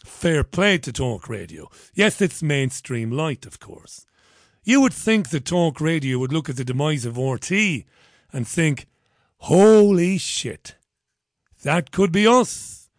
Fair play to talk radio. Yes, it's mainstream light, of course. You would think that talk radio would look at the demise of RT and think, holy shit, that could be us.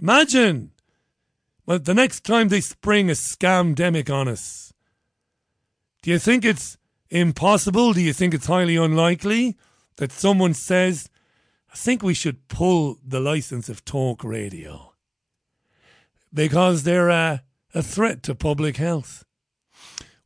Imagine. Well, the next time they spring a scamdemic on us, do you think it's impossible? Do you think it's highly unlikely that someone says, I think we should pull the license of talk radio because they're a, threat to public health?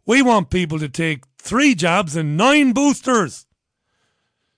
We want people to take three jabs and nine boosters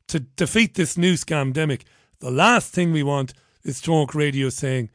to defeat this new scamdemic. The last thing we want is talk radio saying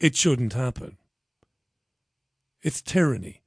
it shouldn't happen. It's tyranny.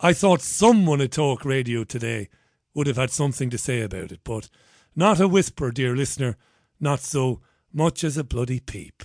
I thought someone at Talk Radio today would have had something to say about it, but not a whisper, dear listener, not so much as a bloody peep.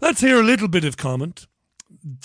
Let's hear a little bit of comment.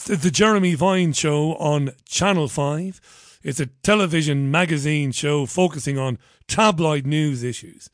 The, Jeremy Vine show on Channel 5 is a television magazine show focusing on tabloid news issues.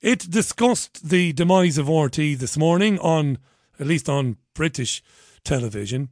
It discussed the demise of RT this morning on, at least on British television,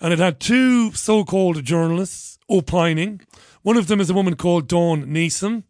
and it had two so called journalists opining. One of them is a woman called Dawn Neesom.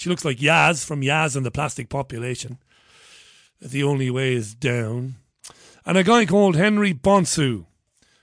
She looks like Yazz from Yazz and the Plastic Population. The only way is down. And a guy called Henry Bonsu.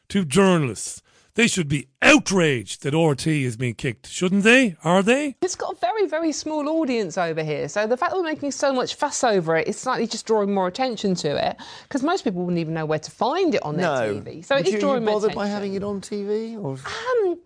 Two journalists. They should be outraged that RT is being kicked, shouldn't they? Are they? It's got a very, very small audience over here. So the fact that we're making so much fuss over it is slightly just drawing more attention to it because most people wouldn't even know where to find it on their No. TV. So Would it is you, drawing you more bothered by having it on TV? Or? Um,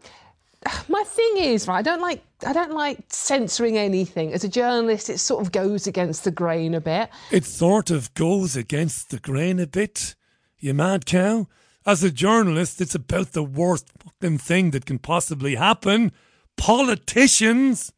my thing is, right, I don't like I don't like censoring anything. As a journalist, it sort of goes against the grain a bit. It sort of goes against the grain a bit. You mad cow? As a journalist, it's about the worst fucking thing that can possibly happen. Politicians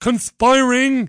conspiring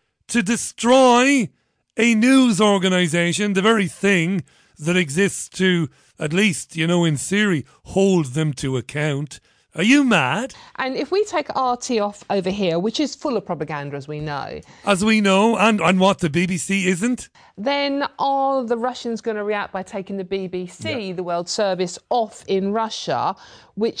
to destroy a news organisation, the very thing that exists to, at least, you know, in theory, hold them to account. Are you mad? And if we take RT off over here, which is full of propaganda, as we know, As we know, and, and what the BBC isn't? then are the Russians going to react by taking the BBC, the World Service, off in Russia, which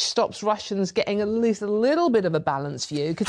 stops Russians getting at least a little bit of a balanced view? 'Cause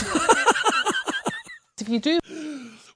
if you do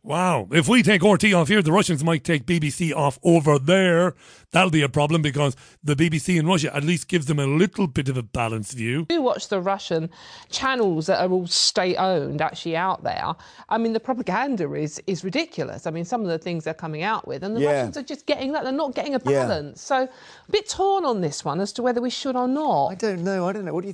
Wow. If we take RT off here, the Russians might take BBC off over there. That'll be a problem because the BBC in Russia at least gives them a little bit of a balanced view. do watch the Russian channels that are all state owned actually out there, I mean, the propaganda is is ridiculous. I mean, some of the things they're coming out with, and the Yeah. Russians are just getting that. They're not getting a Yeah. balance. So, a bit torn on this one as to whether we should or not. I don't know. I don't know. What do you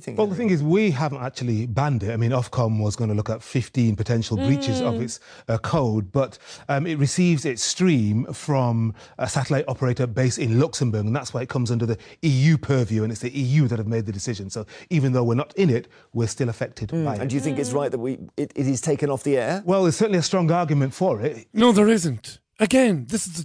think? Well, the thing is, we haven't actually banned it. I mean, Ofcom was going to look at 15 potential breaches of Mm. its uh, code, but um, it receives its stream from a satellite operator based in Luxembourg, and that's why it comes under the EU purview, and it's the EU that have made the decision. So even though we're not in it, we're still affected by it. Mm. And do you think it's right that we it, it is taken off the air? Well, there's certainly a strong argument for it. No, there isn't. Again, this is a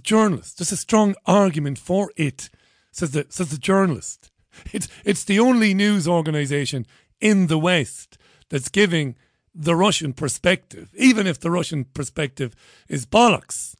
journalist. There's a strong argument for it, says the, says the journalist. It's, it's the only news organisation in the West that's giving the Russian perspective, even if the Russian perspective is bollocks.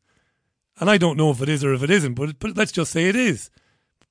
And I don't know if it is or if it isn't, but, but let's just say it is.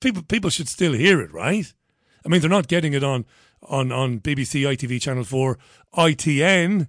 People, people should still hear it, right? I mean, they're not getting it on, on, on BBC, ITV, Channel 4, ITN,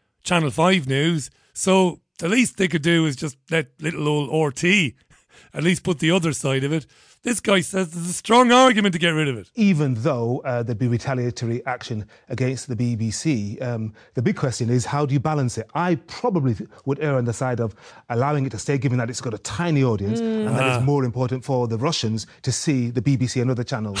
Channel 5 News. So the least they could do is just let little old RT at least put the other side of it. This guy says there's a strong argument to get rid of it. even though uh, there'd be retaliatory action against the BBC. Um, the big question is how do you balance it? I probably would err on the side of allowing it to stay, given that it's got a tiny audience Mm. and that Ah. it's more important for the Russians to see the BBC and other channels.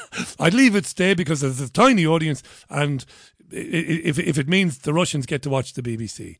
I'd leave it stay because there's a tiny audience, and if, if it means the Russians get to watch the BBC.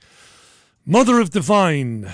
Mother of Divine.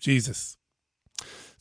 Jesus.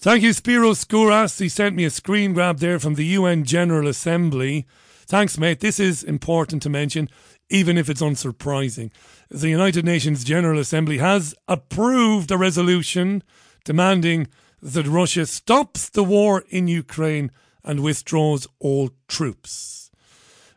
Thank you, Spiro Skouras. He sent me a screen grab there from the UN General Assembly. Thanks, mate. This is important to mention, even if it's unsurprising. The United Nations General Assembly has approved a resolution demanding that Russia stops the war in Ukraine and withdraws all troops.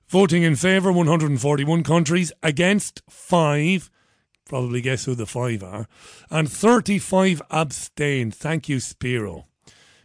Voting in favour, 141 countries, against five. Probably guess who the five are. And 35 abstained. Thank you, Spiro.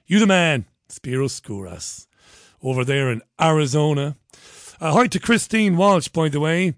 You the man, Spiro Skouras, over there in Arizona. Uh, hi to Christine Walsh, by the way.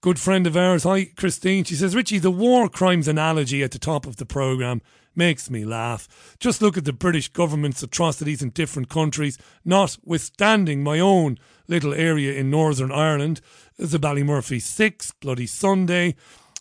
Good friend of ours. Hi, Christine. She says, Richie, the war crimes analogy at the top of the programme makes me laugh. Just look at the British government's atrocities in different countries, notwithstanding my own little area in Northern Ireland. A Ballymurphy 6, Bloody Sunday.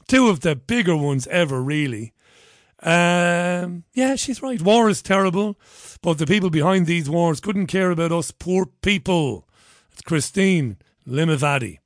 Two of the bigger ones ever, really. Um, yeah, she's right. War is terrible, but the people behind these wars couldn't care about us poor people. It's Christine Limavady.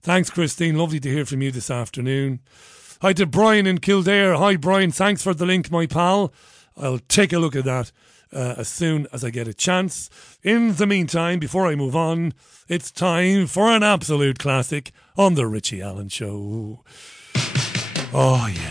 Thanks, Christine. Lovely to hear from you this afternoon. Hi to Brian in Kildare. Hi, Brian. Thanks for the link, my pal. I'll take a look at that uh, as soon as I get a chance. In the meantime, before I move on, it's time for an absolute classic on The Richie Allen Show. Oh, yeah.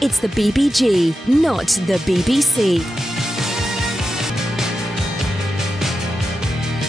It's the BBG, not the BBC.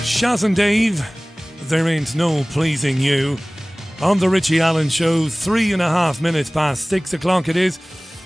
Shaz and Dave, there ain't no pleasing you. On the Richie Allen Show, three and a half minutes past six o'clock it is.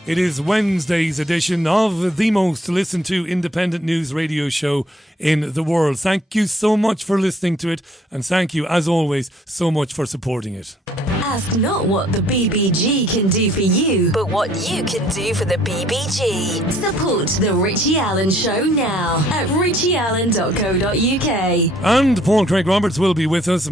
It is Wednesday's edition of the most listened to independent news radio show in the world. Thank you so much for listening to it, and thank you, as always, so much for supporting it. Ask not what the BBG can do for you, but what you can do for the BBG. Support The Richie Allen Show now at richieallen.co.uk. And Paul Craig Roberts will be with us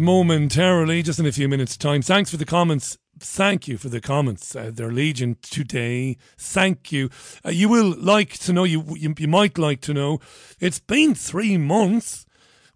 momentarily, just in a few minutes' time. Thanks for the comments. Thank you for the comments. Uh, they're legion today. Thank you. Uh, you will like to know, you, you you might like to know, it's been three months,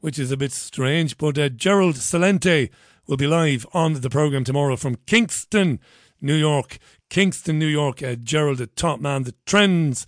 which is a bit strange, but uh, Gerald Celente will be live on the programme tomorrow from Kingston, New York. Kingston, New York. Uh, Gerald, the top man, the Trends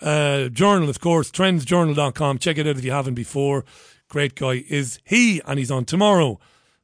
uh, Journal, of course, trendsjournal.com. Check it out if you haven't before. Great guy is he, and he's on tomorrow.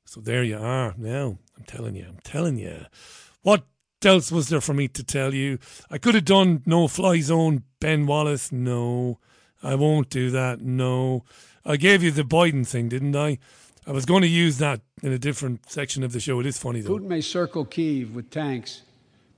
So there you are. Now, telling you, I'm telling you. What else was there for me to tell you? I could have done no fly zone, Ben Wallace. No, I won't do that. No. I gave you the Biden thing, didn't I? I was going to use that in a different section of the show. It is funny though. Putin may circle Kiev with tanks,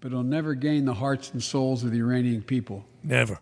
but he'll never gain the hearts and souls of the Iranian people. Never.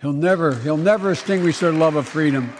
He'll never, he'll never extinguish their love of freedom,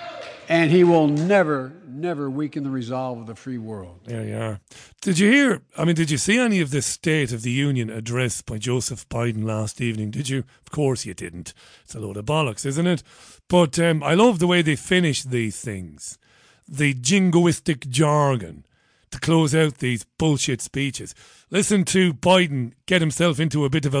and he will never, never weaken the resolve of the free world. There you are. Did you hear? I mean, did you see any of the State of the Union address by Joseph Biden last evening? Did you? Of course you didn't. It's a load of bollocks, isn't it? But um, I love the way they finish these things, the jingoistic jargon to close out these bullshit speeches. Listen to Biden get himself into a bit of a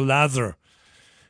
lather.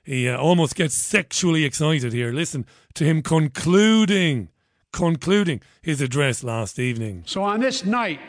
He uh, almost gets sexually excited here. Listen to him concluding, concluding his address last evening. So on this night,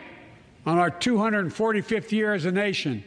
on our 245th year as a nation,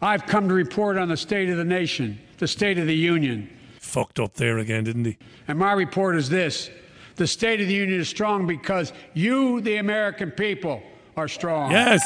I've come to report on the state of the nation, the state of the union. Fucked up there again, didn't he? And my report is this the state of the union is strong because you, the American people, are strong. Yes.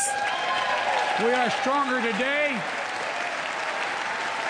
We are stronger today.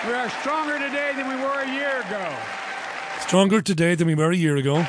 We are stronger today than we were a year ago. Stronger today than we were a year ago.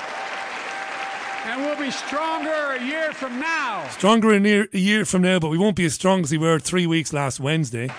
And we'll be stronger a year from now Stronger in year, a year from now, but we won't be as strong as we were three weeks last Wednesday.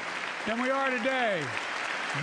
than we are today.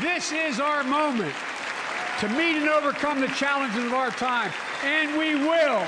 This is our moment to meet and overcome the challenges of our time. And we will,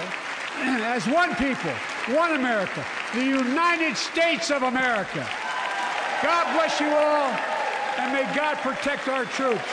as one people, one America, the United States of America. God bless you all, and may God protect our troops.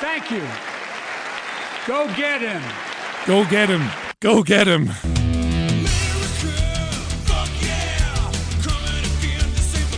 Thank you. Go get him. Go get him. Go get him.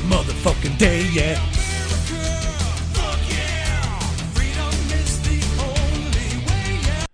Motherfucking day, yeah.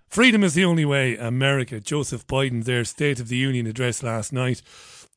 Freedom is the only way. America. Joseph Biden, their State of the Union address last night,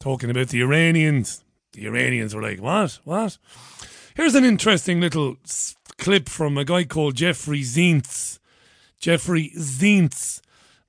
talking about the Iranians. The Iranians were like, what? What? Here's an interesting little clip from a guy called Jeffrey Zients. Jeffrey Zients.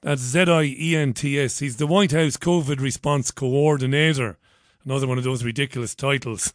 That's Z I E N T S. He's the White House COVID response coordinator. Another one of those ridiculous titles.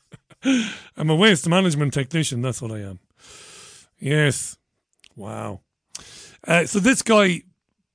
I'm a waste management technician. That's what I am. Yes. Wow. Uh, so this guy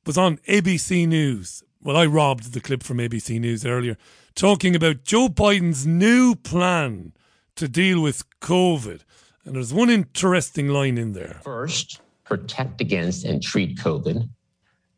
was on ABC News. Well, I robbed the clip from ABC News earlier, talking about Joe Biden's new plan to deal with COVID. And there's one interesting line in there. First, protect against and treat COVID.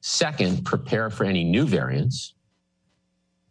Second, prepare for any new variants.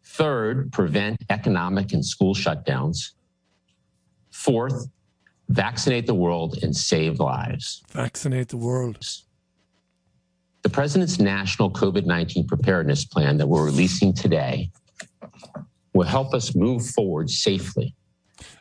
Third, prevent economic and school shutdowns. Fourth, vaccinate the world and save lives. Vaccinate the world. The president's national COVID 19 preparedness plan that we're releasing today will help us move forward safely.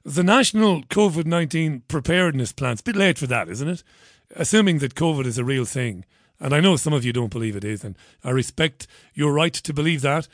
The national COVID 19 preparedness plan, it's a bit late for that, isn't it? Assuming that COVID is a real thing. And I know some of you don't believe it is, and I respect your right to believe that,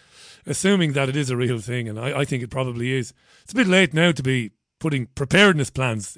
assuming that it is a real thing, and I, I think it probably is. It's a bit late now to be putting preparedness plans,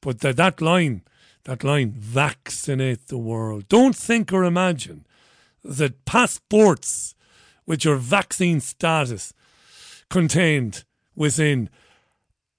but that, that line, that line, vaccinate the world. Don't think or imagine that passports with your vaccine status contained within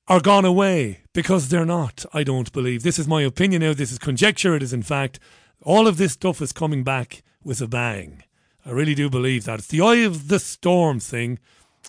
are gone away because they're not, I don't believe. This is my opinion now. This is conjecture. It is, in fact, all of this stuff is coming back with a bang. I really do believe that. It's the eye of the storm thing.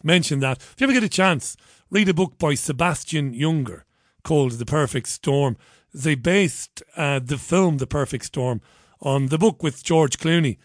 Mention that. If you ever get a chance, read a book by Sebastian Junger called The Perfect Storm. they based uh, the film The Perfect Storm on the book with George Clooney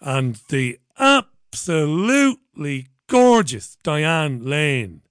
and the absolutely gorgeous Diane Lane.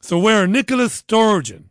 So, where Nicholas Sturgeon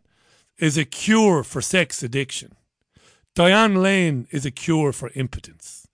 is a cure for sex addiction, Diane Lane is a cure for impotence,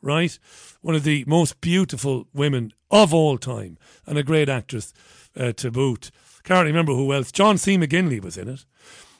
right? One of the most beautiful women of all time and a great actress uh, to boot. Can't remember who else. John C. McGinley was in it.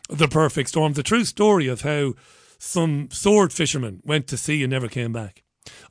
The Perfect Storm. The true story of how some sword fishermen went to sea and never came back.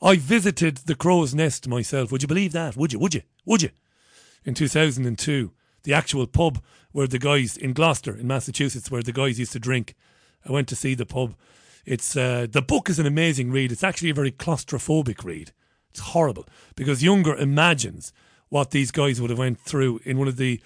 I visited the Crow's Nest myself. Would you believe that? Would you? Would you? Would you? In 2002, the actual pub where the guys in Gloucester, in Massachusetts, where the guys used to drink. I went to see the pub. It's uh, the book is an amazing read. It's actually a very claustrophobic read. It's horrible because Younger imagines what these guys would have went through in one of the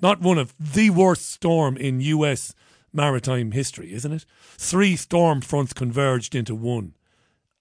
not one of the worst storm in US maritime history, isn't it? Three storm fronts converged into one,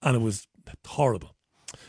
and it was horrible.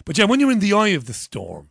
But yeah, when you're in the eye of the storm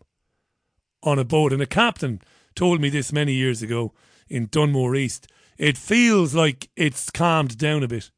on a boat, and a captain told me this many years ago in Dunmore East, it feels like it's calmed down a bit.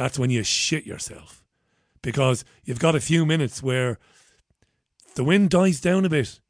That's when you shit yourself because you've got a few minutes where the wind dies down a bit.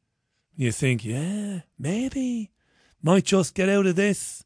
You think, yeah, maybe, might just get out of this.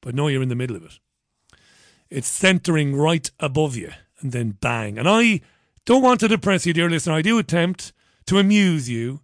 But no, you're in the middle of it. It's centering right above you and then bang. And I don't want to depress you, dear listener. I do attempt to amuse you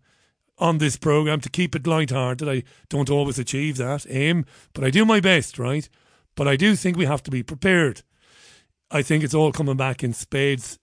on this program to keep it light-hearted. I don't always achieve that aim, but I do my best, right? But I do think we have to be prepared. I think it's all coming back in spades.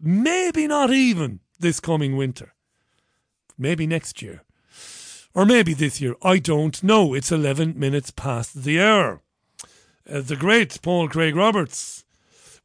Maybe not even this coming winter. Maybe next year. Or maybe this year. I don't know. It's 11 minutes past the hour. Uh, the great Paul Craig Roberts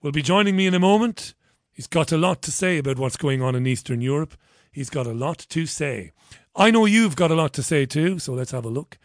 will be joining me in a moment. He's got a lot to say about what's going on in Eastern Europe. He's got a lot to say. I know you've got a lot to say too, so let's have a look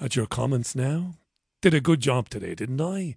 at your comments now. Did a good job today, didn't I?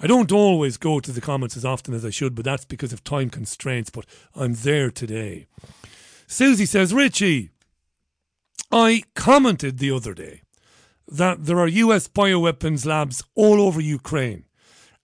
I don't always go to the comments as often as I should, but that's because of time constraints, but I'm there today. Susie says, Richie, I commented the other day that there are US bioweapons labs all over Ukraine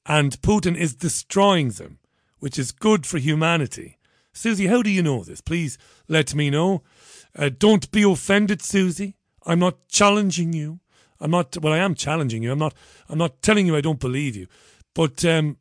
and Putin is destroying them, which is good for humanity. Susie, how do you know this? Please let me know. Uh, don't be offended, Susie. I'm not challenging you. I'm not. Well, I am challenging you. I'm not. I'm not telling you I don't believe you. But um,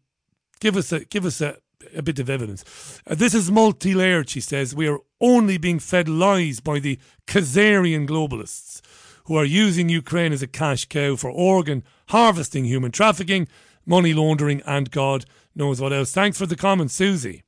give us a give us a, a bit of evidence. Uh, this is multi-layered. She says we are only being fed lies by the Khazarian globalists who are using Ukraine as a cash cow for organ harvesting, human trafficking, money laundering, and God knows what else. Thanks for the comment, Susie.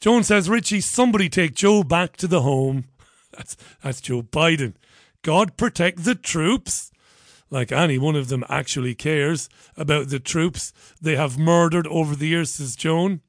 Joan says, Richie, somebody take Joe back to the home. That's, that's Joe Biden. God protect the troops. Like any one of them actually cares about the troops they have murdered over the years, says Joan.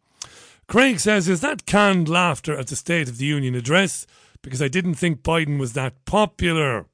Craig says, Is that canned laughter at the State of the Union address? Because I didn't think Biden was that popular.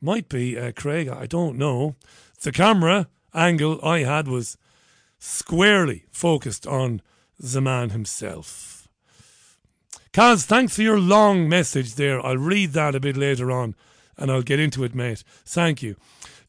Might be, uh, Craig, I don't know. The camera angle I had was squarely focused on the man himself. Kaz, thanks for your long message there. I'll read that a bit later on and I'll get into it, mate. Thank you.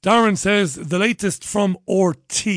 Darren says the latest from RT.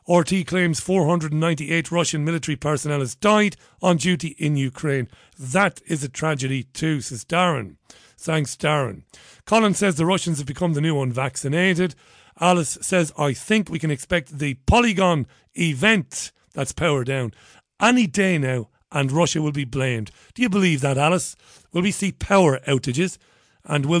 RT claims 498 Russian military personnel has died on duty in Ukraine. That is a tragedy too, says Darren. Thanks, Darren. Colin says the Russians have become the new unvaccinated. Alice says, I think we can expect the Polygon event, that's power down, any day now, and Russia will be blamed. Do you believe that, Alice? Will we see power outages? And will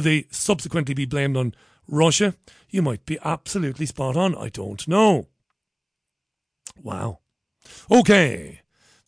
they subsequently be blamed on Russia? You might be absolutely spot on. I don't know. Wow. Okay,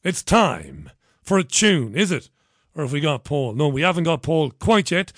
it's time for a tune, is it? Or have we got Paul? No, we haven't got Paul quite yet.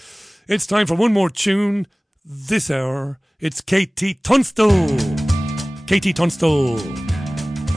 It's time for one more tune this hour. It's KT Tunstall. KT Tunstall.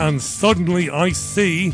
And suddenly I see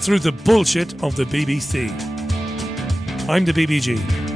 through the bullshit of the BBC. I'm the BBG.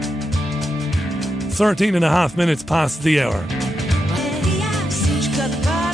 13 and a half minutes past the hour.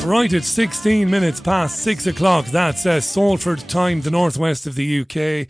Right, at 16 minutes past 6 o'clock. That's uh, Salford time, the northwest of the UK.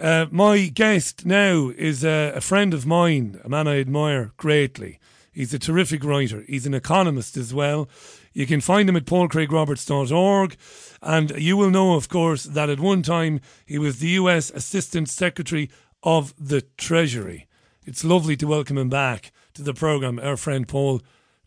Uh, my guest now is uh, a friend of mine, a man I admire greatly. He's a terrific writer. He's an economist as well. You can find him at paulcraigroberts.org. And you will know, of course, that at one time he was the US Assistant Secretary of the Treasury. It's lovely to welcome him back to the programme, our friend Paul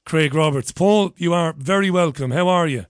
Craig Roberts. Paul, you are very welcome. How are you?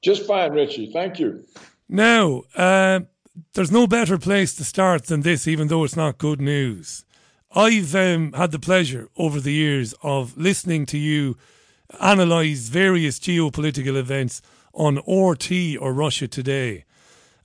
Just fine, Richie. Thank you. Now, uh, there's no better place to start than this, even though it's not good news. I've um, had the pleasure over the years of listening to you analyse various geopolitical events on RT or Russia Today.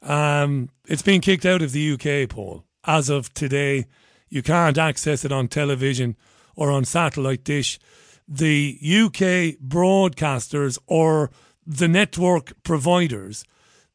Um, it's been kicked out of the UK, Paul. As of today, you can't access it on television or on satellite dish. The UK broadcasters or the network providers,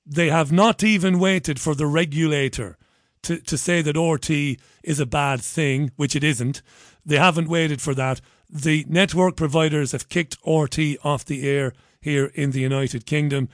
they have not even waited for the regulator to, to say that RT is a bad thing, which it isn't. They haven't waited for that. The network providers have kicked RT off the air here in the United Kingdom.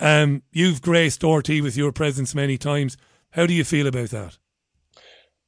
Um, you've graced RT with your presence many times. How do you feel about that?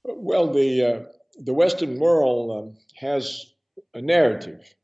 Well, the uh, the Western world um, has a narrative,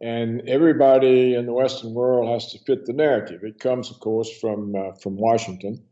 and everybody in the Western world has to fit the narrative. It comes, of course, from uh, from Washington,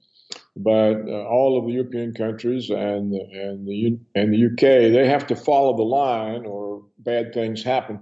but uh, all of the European countries and and the and the UK they have to follow the line, or bad things happen.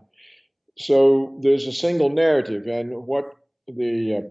So there's a single narrative, and what the uh,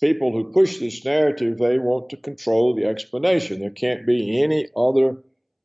people who push this narrative they want to control the explanation. There can't be any other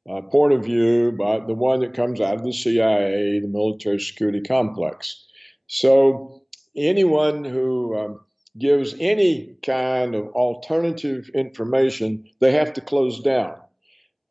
uh, point of view but the one that comes out of the CIA, the military security complex. So anyone who um, gives any kind of alternative information, they have to close down.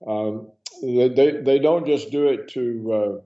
Um, they, they don't just do it to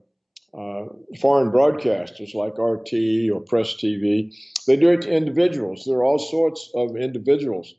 uh, uh, foreign broadcasters like RT or Press TV. They do it to individuals. There are all sorts of individuals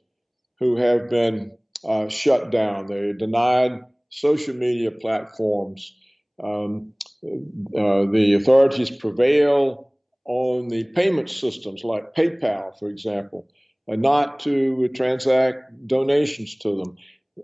who have been uh, shut down. They're denied social media platforms. Um, uh, the authorities prevail on the payment systems like PayPal, for example, uh, not to transact donations to them.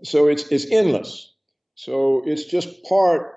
So it's, it's endless. So it's just part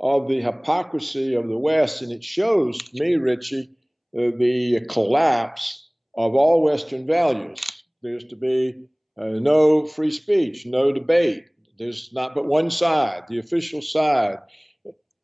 of the hypocrisy of the West, and it shows me, Richie, uh, the collapse of all Western values. There's to be uh, no free speech, no debate. There's not but one side, the official side.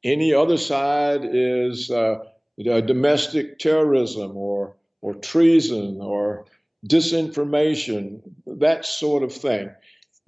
Any other side is uh, domestic terrorism or or treason or disinformation, that sort of thing.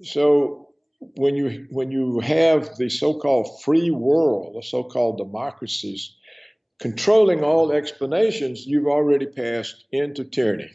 So when you when you have the so-called free world, the so-called democracies, controlling all explanations, you've already passed into tyranny.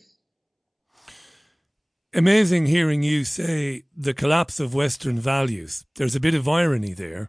Amazing hearing you say the collapse of Western values. There's a bit of irony there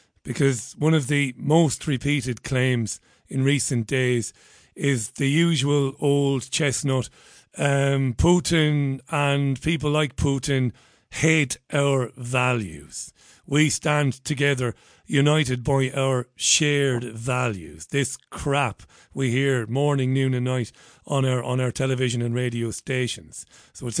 because one of the most repeated claims in recent days is the usual old chestnut. Um, Putin and people like Putin hate our values. We stand together, united by our shared values. This crap we hear morning, noon, and night on our on our television and radio stations. So it's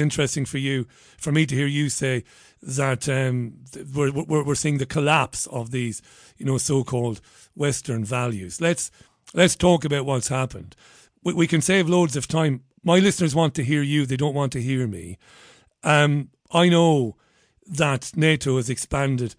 interesting for you, for me to hear you say that um, we're, we're we're seeing the collapse of these, you know, so-called Western values. Let's let's talk about what's happened. We, we can save loads of time. My listeners want to hear you; they don't want to hear me. Um, I know that NATO has expanded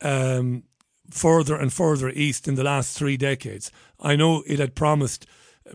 um, further and further east in the last three decades. I know it had promised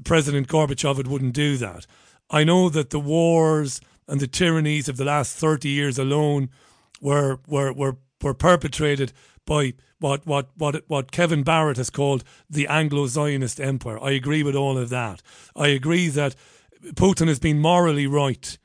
President Gorbachev it wouldn't do that. I know that the wars and the tyrannies of the last 30 years alone were, were, were, were perpetrated by what, what, what, what Kevin Barrett has called the Anglo Zionist Empire. I agree with all of that. I agree that Putin has been morally right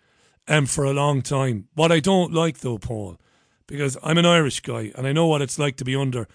um, for a long time. What I don't like, though, Paul, because I'm an Irish guy and I know what it's like to be under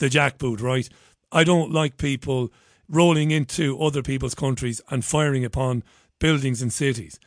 the jackboot, right? I don't like people rolling into other people's countries and firing upon buildings and cities.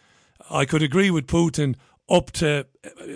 I could agree with Putin up to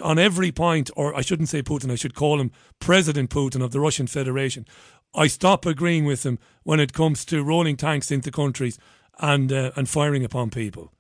on every point, or I shouldn't say Putin, I should call him President Putin of the Russian Federation. I stop agreeing with him when it comes to rolling tanks into countries and uh, and firing upon people.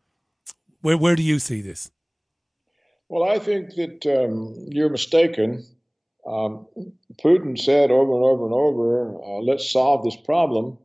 Where where do you see this? Well, I think that um, you're mistaken. Um, Putin said over and over and over, uh, "Let's solve this problem."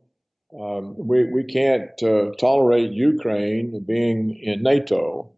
Um, we, we can't uh, tolerate Ukraine being in NATO.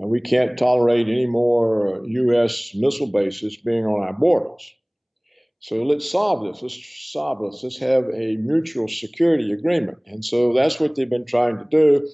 Uh, we can't tolerate any more U.S. missile bases being on our borders. So let's solve this. Let's solve this. Let's have a mutual security agreement. And so that's what they've been trying to do.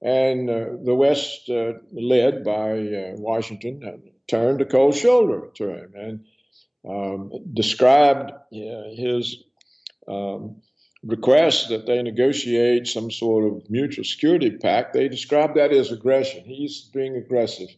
And uh, the West, uh, led by uh, Washington, uh, turned a cold shoulder to him and um, described his um, request that they negotiate some sort of mutual security pact. They described that as aggression. He's being aggressive,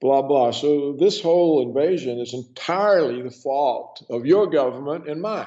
blah, blah. So this whole invasion is entirely the fault of your government and mine.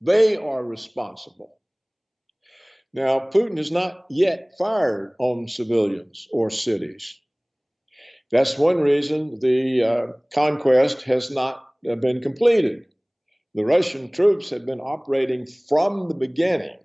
They are responsible. Now, Putin has not yet fired on civilians or cities. That's one reason the uh, conquest has not uh, been completed. The Russian troops have been operating from the beginning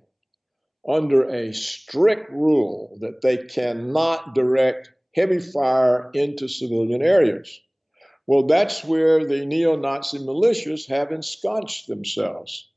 under a strict rule that they cannot direct heavy fire into civilian areas. Well, that's where the neo Nazi militias have ensconced themselves.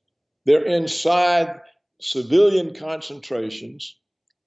They're inside civilian concentrations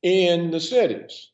in the cities.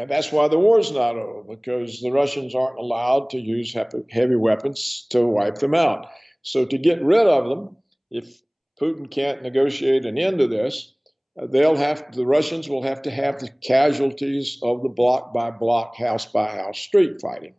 And that's why the war's not over, because the Russians aren't allowed to use heavy weapons to wipe them out. So, to get rid of them, if Putin can't negotiate an end to this, uh, they'll have the Russians will have to have the casualties of the block by block, house by house street fighting,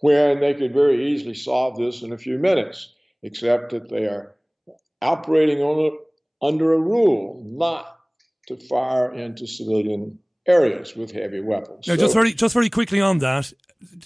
when they could very easily solve this in a few minutes, except that they are operating on a, under a rule not to fire into civilian areas with heavy weapons. Now, so, just very, just very quickly on that,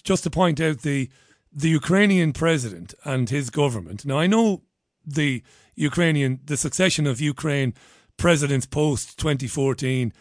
just to point out the the Ukrainian president and his government. Now, I know the Ukrainian, the succession of Ukraine presidents post 2014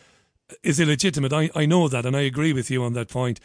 is illegitimate. I, I know that, and I agree with you on that point.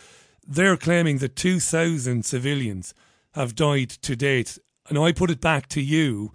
They're claiming that 2,000 civilians have died to date. And I put it back to you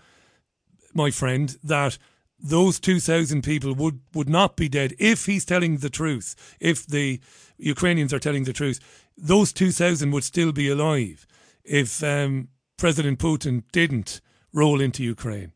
my friend, that those 2,000 people would, would not be dead if he's telling the truth, if the Ukrainians are telling the truth. Those 2,000 would still be alive if um, President Putin didn't roll into Ukraine.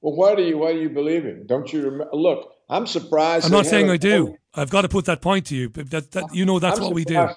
Well, why do you why do you believe him? Don't you remember? Look, I'm surprised. I'm not saying I do. I've got to put that point to you. That, that you know that's I'm what we do.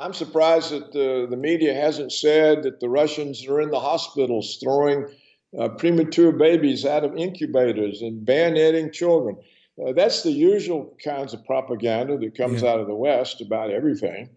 I'm surprised that the, the media hasn't said that the Russians are in the hospitals throwing uh, premature babies out of incubators and bayoneting children. Uh, that's the usual kinds of propaganda that comes yeah. out of the West about everything.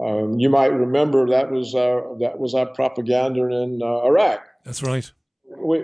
Um, you might remember that was our, that was our propaganda in uh, Iraq. That's right. We,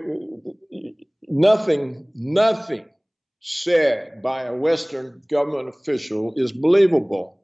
nothing, nothing said by a Western government official is believable.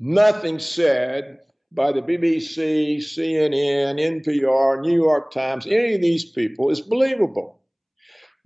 Nothing said by the BBC, CNN, NPR, New York Times, any of these people is believable.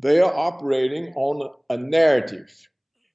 They are operating on a narrative.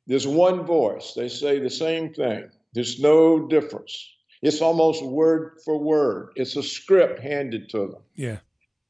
There's one voice. They say the same thing. There's no difference. It's almost word for word. It's a script handed to them. Yeah.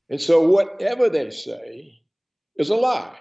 And so whatever they say is a lie,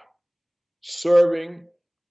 serving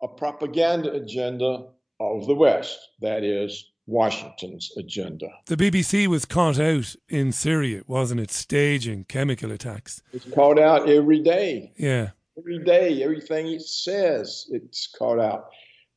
a propaganda agenda of the West. That is Washington's agenda. The BBC was caught out in Syria, wasn't it? Staging chemical attacks. It's caught out every day. Yeah. Every day, everything it says, it's caught out.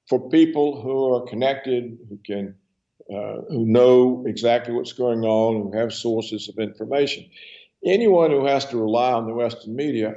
For people who are connected, who can, uh, who know exactly what's going on, who have sources of information. Anyone who has to rely on the Western media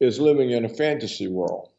is living in a fantasy world.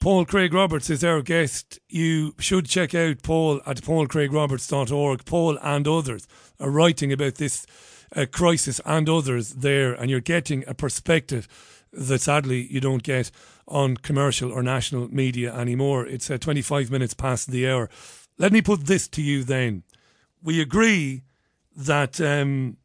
Paul Craig Roberts is our guest. You should check out Paul at paulcraigroberts.org. Paul and others are writing about this uh, crisis and others there, and you're getting a perspective that sadly you don't get on commercial or national media anymore. It's uh, 25 minutes past the hour. Let me put this to you then. We agree that um,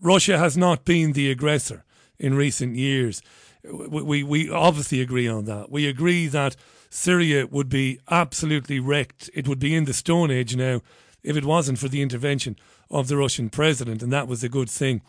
Russia has not been the aggressor in recent years we, we obviously agree on that. We agree that Syria would be absolutely wrecked. It would be in the Stone Age now if it wasn't for the intervention of the Russian president, and that was a good thing.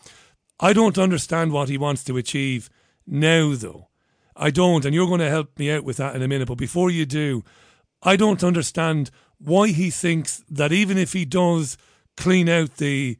I don't understand what he wants to achieve now, though. I don't, and you're going to help me out with that in a minute. But before you do, I don't understand why he thinks that even if he does clean out the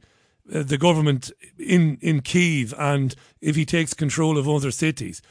the government in in Kiev and if he takes control of other cities.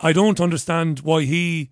I don't understand why he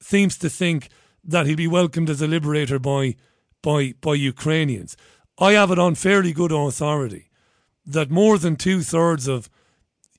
seems to think that he'll be welcomed as a liberator by by by Ukrainians. I have it on fairly good authority that more than two thirds of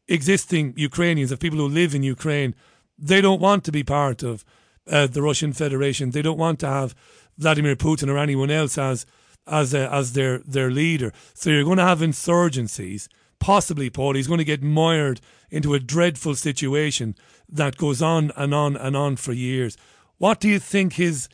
existing Ukrainians, of people who live in Ukraine, they don't want to be part of uh, the Russian Federation. They don't want to have Vladimir Putin or anyone else as as uh, as their their leader. So you're going to have insurgencies. Possibly, Paul, he's going to get mired into a dreadful situation that goes on and on and on for years. What do you think his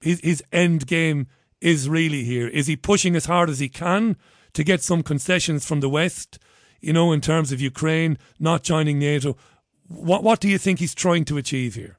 his his end game is really here? Is he pushing as hard as he can to get some concessions from the West? You know, in terms of Ukraine not joining NATO, what what do you think he's trying to achieve here?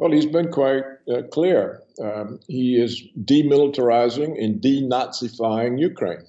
Well, he's been quite uh, clear. Um, he is demilitarizing and denazifying Ukraine.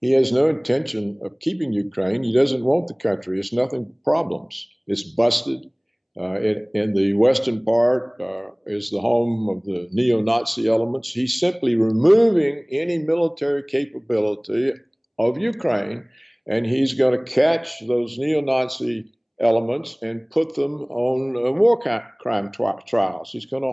He has no intention of keeping Ukraine. He doesn't want the country. It's nothing but problems. It's busted. Uh, in, in, the western part uh, is the home of the neo Nazi elements. He's simply removing any military capability of Ukraine, and he's going to catch those neo Nazi elements and put them on uh, war crime trials. He's going to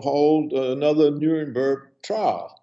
hold another Nuremberg trial,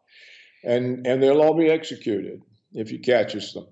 and, and they'll all be executed if he catches them.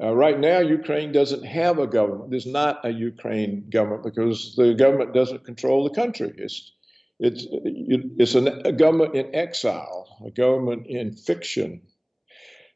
Uh, right now, Ukraine doesn't have a government. There's not a Ukraine government because the government doesn't control the country. It's it's it's an, a government in exile, a government in fiction.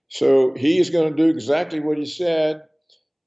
So he is going to do exactly what he said.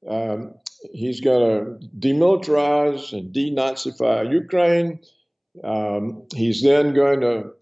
Um, he's going to demilitarize and denazify Ukraine. Um, he's then going to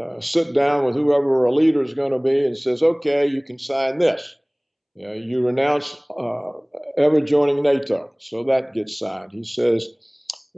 uh, sit down with whoever a leader is going to be and says, okay, you can sign this. You, know, you renounce uh, ever joining NATO, so that gets signed. He says,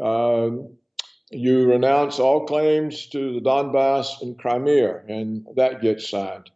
uh, you renounce all claims to the Donbass and Crimea, and that gets signed.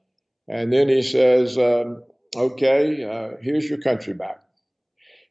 And then he says, um, okay, uh, here's your country back.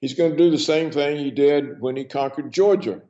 He's going to do the same thing he did when he conquered Georgia.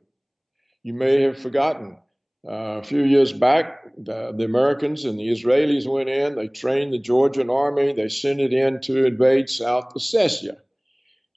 You may have forgotten. Uh, a few years back, the, the, Americans and the Israelis went in, they trained the Georgian army, they sent it in to invade South Ossetia.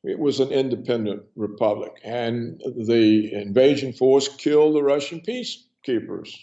It was an independent republic, and the invasion force killed the Russian peacekeepers.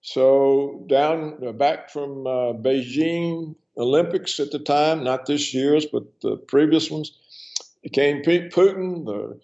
So, down uh, back from uh, Beijing Olympics at the time, not this year's, but the previous ones, came Putin, the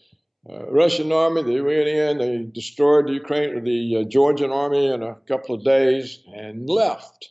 uh, Russian army. They went in, they destroyed the Ukraine, the uh, Georgian army in a couple of days and left.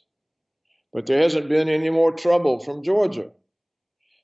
But there hasn't been any more trouble from Georgia.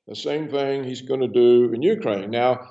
The same thing he's going to do in Ukraine. Now,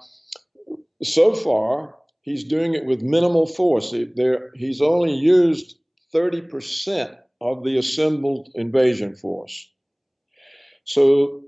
so far, he's doing it with minimal force. There, he's only used 30% of the assembled invasion force. So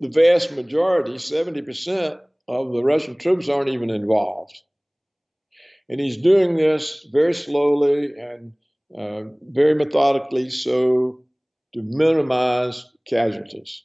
the vast majority, 70% of the Russian troops aren't even involved. And he's doing this very slowly and uh, very methodically so to minimize casualties.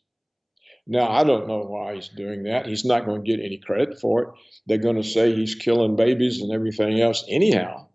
Now, I don't know why he's doing that. He's not going to get any credit for it. They're going to say he's killing babies and everything else, anyhow.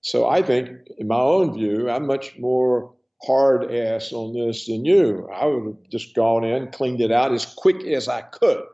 So I think, in my own view, I'm much more hard ass on this than you. I would have just gone in, cleaned it out as quick as I could,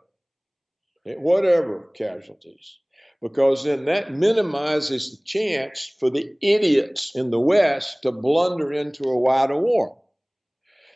eh, whatever casualties, because then that minimizes the chance for the idiots in the West to blunder into a wider war.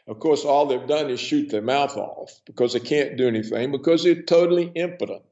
Of course, all they've done is shoot their mouth off because they can't do anything because they're totally impotent.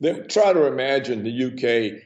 They try to imagine the UK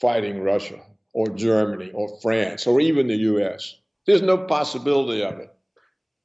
fighting Russia or Germany or France or even the US. There's no possibility of it.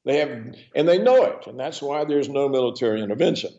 They have, and they know it, and that's why there's no military intervention.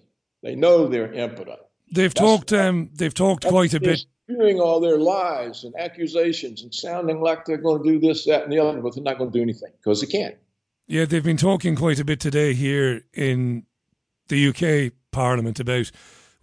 They know they're impotent. They've that's talked. Um, they've talked quite a bit. Spewing all their lies and accusations and sounding like they're going to do this, that, and the other, but they're not going to do anything because they can't. Yeah, they've been talking quite a bit today here in the UK Parliament about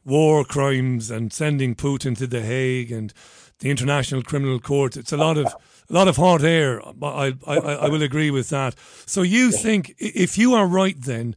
war crimes and sending Putin to the Hague and the International Criminal Court. It's a lot of a lot of hot air. I, I, I will agree with that. So you think if you are right then,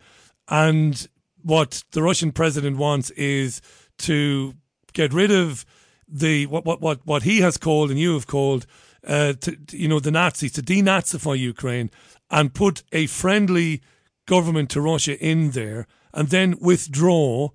and what the Russian president wants is to get rid of the what what what, what he has called and you have called uh, to, you know the Nazis to denazify Ukraine and put a friendly government to Russia in there and then withdraw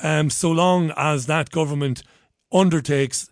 um, so long as that government undertakes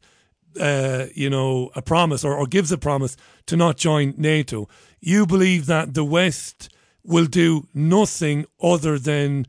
uh, you know, a promise or, or gives a promise to not join NATO. You believe that the West will do nothing other than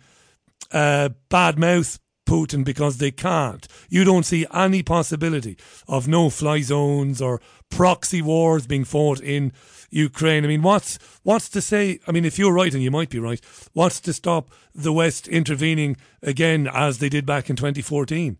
uh, badmouth Putin because they can't. You don't see any possibility of no fly zones or proxy wars being fought in Ukraine. I mean, what's what's to say? I mean, if you're right, and you might be right, what's to stop the West intervening again as they did back in 2014?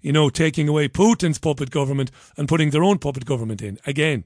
You know, taking away Putin's puppet government and putting their own puppet government in again.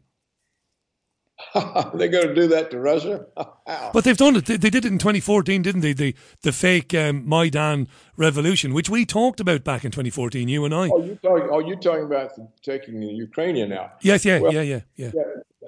They're going to do that to Russia? But they've done it. They, they did it in 2014, didn't they? The the fake um, Maidan revolution, which we talked about back in 2014, you and I. Oh, you talking? Oh, you talking about taking the Ukrainian out? Yes, yeah, Well, yeah, yeah, yeah.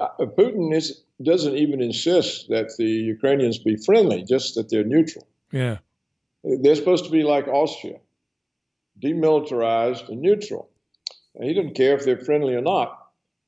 Uh, Putin is, doesn't even insist that the Ukrainians be friendly, just that they're neutral. Yeah. They're supposed to be like Austria, demilitarized and neutral. And he doesn't care if they're friendly or not.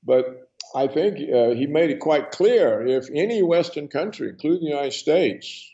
But I think uh, he made it quite clear if any Western country, including the United States,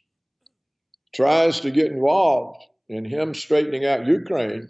tries to get involved in him straightening out Ukraine,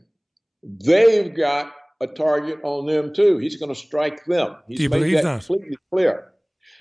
they've got a target on them too. He's going to strike them. He's Do you made believe that, that? completely clear.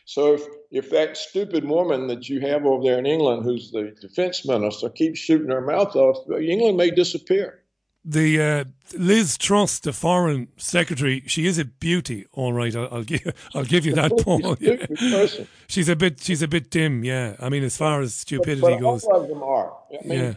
So if if that stupid woman that you have over there in England, who's the defense minister, keeps shooting her mouth off, England may disappear. The uh, Liz Truss, the foreign secretary, she is a beauty. All right, I'll, I'll give I'll give you that, Paul. She's a. She's a bit she's a bit dim. Yeah, I mean, as far as stupidity but goes. all of them are. I mean, Yeah.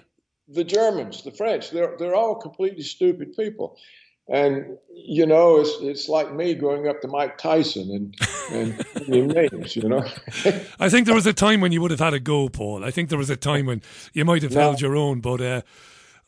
the Germans, the French, they're they're all completely stupid people. And you know, it's it's like me going up to Mike Tyson and and names, you know. I think there was a time when you would have had a go, Paul. I think there was a time when you might have No. held your own, but uh,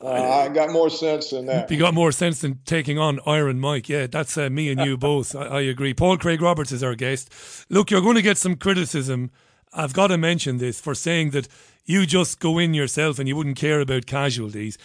Uh, I got more sense than that. you got more sense than taking on Iron Mike. Yeah, that's uh, me and you both. I, I agree. Paul Craig Roberts is our guest. Look, you're going to get some criticism. I've got to mention this for saying that you just go in yourself and you wouldn't care about casualties.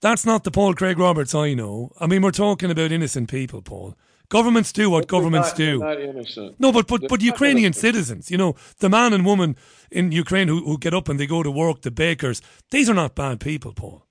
That's not the Paul Craig Roberts I know. I mean, we're talking about innocent people, Paul. Governments do what governments They're do. not- they're not innocent. No, but but They're but Ukrainian innocent. citizens, you know, the man and woman in Ukraine who, who get up and they go to work, the bakers, these are not bad people, Paul.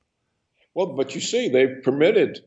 Well, but you see, they've permitted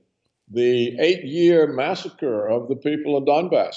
the eight-year massacre of the people of Donbass.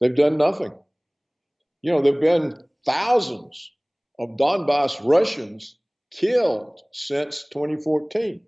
They've done nothing. You know, there've been thousands of Donbass Russians killed since 2014.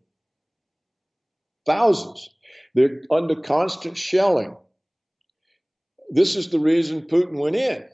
Thousands. They're under constant shelling. This is the reason Putin went in.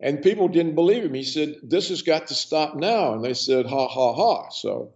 And people didn't believe him. He said, This has got to stop now. And they said, Ha, ha, ha. So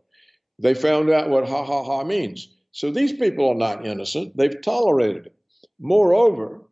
they found out what ha, ha, ha means. So these people are not innocent. They've tolerated it. Moreover,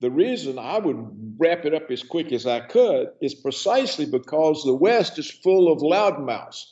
the reason I would wrap it up as quick as I could is precisely because the West is full of loudmouths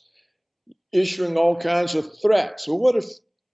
issuing all kinds of threats. Well, what if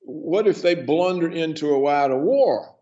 what if they blunder into a wider war?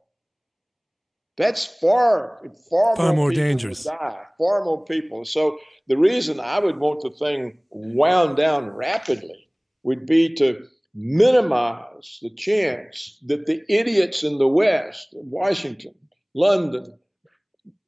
That's far far, Far more would dangerous. Die, far more people. So the reason I would want the thing wound down rapidly would be to minimize the chance that the idiots in the West, Washington, London,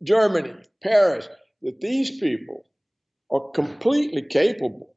Germany, Paris, that these people are completely capable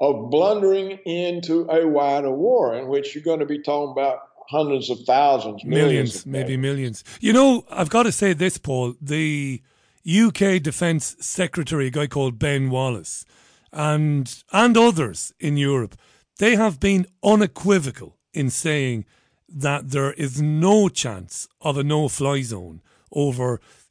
of blundering into a wider war in which you're going to be talking about hundreds of thousands, millions, Millions, of maybe millions. You know, I've got to say this, Paul. The UK Defence Secretary, a guy called Ben Wallace, and and others in Europe, they have been unequivocal in saying that there is no chance of a no-fly zone over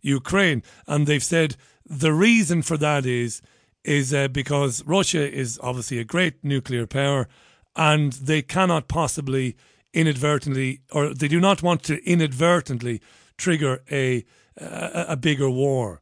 Ukraine, and they've said the reason for that is is uh, because Russia is obviously a great nuclear power, and they cannot possibly inadvertently, or they do not want to inadvertently trigger a a, a bigger war.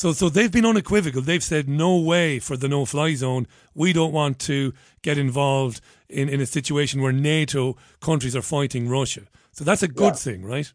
So, so they've been unequivocal. They've said no way for the no-fly zone. We don't want to get involved in, in a situation where NATO countries are fighting Russia. So that's a good Yeah. thing, right?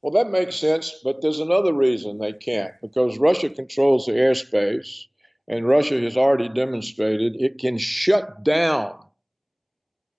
Well, that makes sense, but there's another reason they can't because Russia controls the airspace, and Russia has already demonstrated it can shut down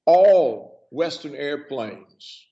all Western airplanes,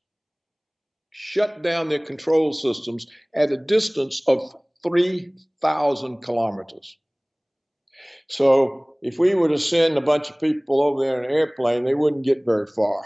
shut down their control systems at a distance of 3,000 kilometers. So, if we were to send a bunch of people over there in an airplane, they wouldn't get very far.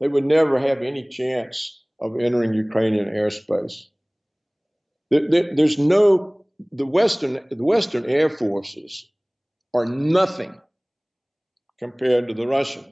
They would never have any chance of entering Ukrainian airspace. There, there, there's no the Western the Western air forces are nothing compared to the Russian.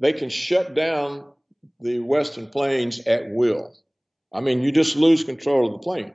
They can shut down the Western planes at will. I mean, you just lose control of the plane.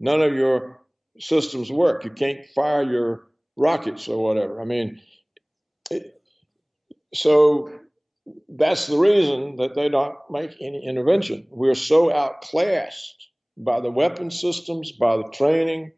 None of your systems work. You can't fire your rockets or whatever. I mean, it, so that's the reason that they don't make any intervention. We're so outclassed by the weapon systems, by the training.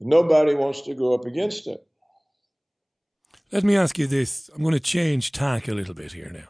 Nobody wants to go up against it. Let me ask you this. I'm going to change tack a little bit here now.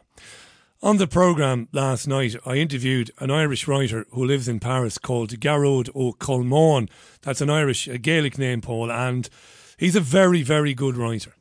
On the programme last night, I interviewed an Irish writer who lives in Paris called Gearóid Ó Colmáin. That's an Irish Gaelic name, Paul, and he's a very, very good writer.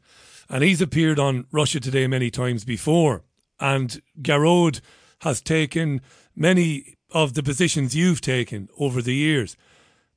And he's appeared on Russia Today many times before. And Garrod has taken many of the positions you've taken over the years.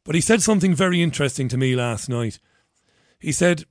But he said something very interesting to me last night. He said,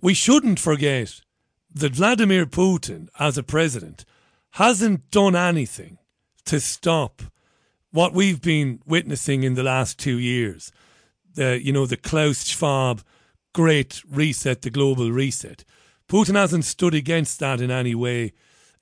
We shouldn't forget that Vladimir Putin, as a president, hasn't done anything to stop what we've been witnessing in the last two years. The, you know, the Klaus Schwab great reset, the global reset. Putin hasn't stood against that in any way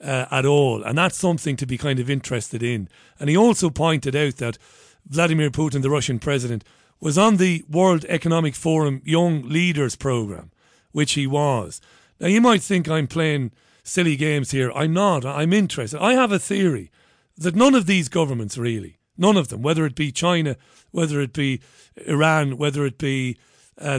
uh, at all. And that's something to be kind of interested in. And he also pointed out that Vladimir Putin, the Russian president, was on the World Economic Forum Young Leaders Program, which he was. Now, you might think I'm playing silly games here. I'm not. I'm interested. I have a theory that none of these governments really, none of them, whether it be China, whether it be Iran, whether it be uh,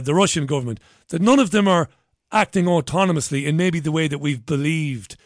the Russian government, that none of them are acting autonomously in maybe the way that we've believed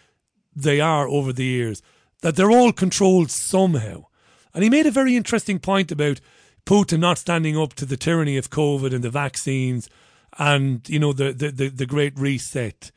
they are over the years, that they're all controlled somehow. And he made a very interesting point about Putin not standing up to the tyranny of COVID and the vaccines and, you know, the, the, the, the great reset.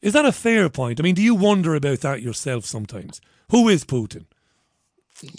Is that a fair point? I mean, do you wonder about that yourself sometimes? Who is Putin?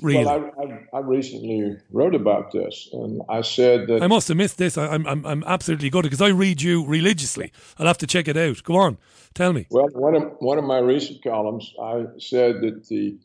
Really? Well, I, I, I, recently wrote about this, and I said that I must have missed this. I, am I'm I'm absolutely gutted because I read you religiously. I'll have to check it out. Go on, tell me. Well, one of one of my recent columns, I said that the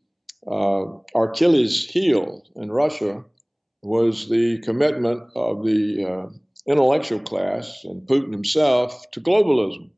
uh, Achilles' heel in Russia was the commitment of the uh, intellectual class and Putin himself to globalism.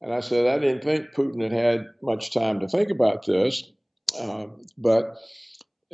And I said I didn't think Putin had had much time to think about this um, but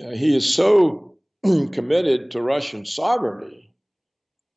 uh, he is so committed to Russian sovereignty.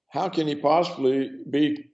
How can he possibly be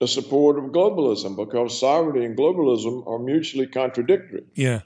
a supporter of globalism? Because sovereignty and globalism are mutually contradictory. Yeah.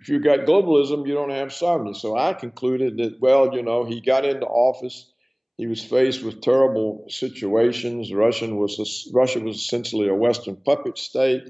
If you've got globalism, you don't have sovereignty. So I concluded that, well, you know, he got into office. He was faced with terrible situations. Russian was Russia was essentially a Western puppet state.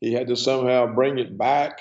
He had to somehow bring it back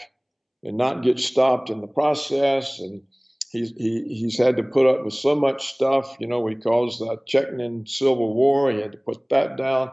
and not get stopped in the process. And he's he, he's had to put up with so much stuff. You know, he caused the Chechen Civil War. He had to put that down.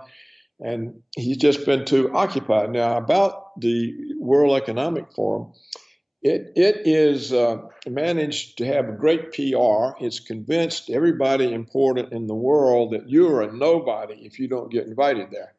And he's just been too occupied. Now, about the World Economic Forum, it, it is uh, managed to have a great PR. It's convinced everybody important in the world that you're a nobody if you don't get invited there.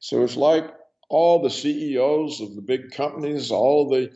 So it's like all the CEOs of the big companies, all the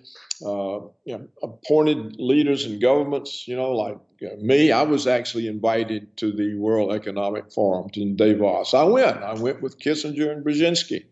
uh, you know, appointed leaders in governments, you know, like you know, me, I was actually invited to the World Economic Forum in Davos. I went. I went with Kissinger and Brzezinski.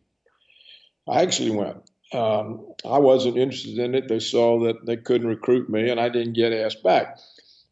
I actually went. Um, I wasn't interested in it. They saw that they couldn't recruit me, and I didn't get asked back.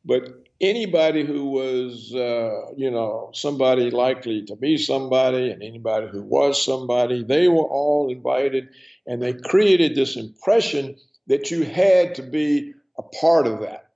But anybody who was, uh, you know, somebody likely to be somebody and anybody who was somebody, they were all invited and they created this impression that you had to be a part of that.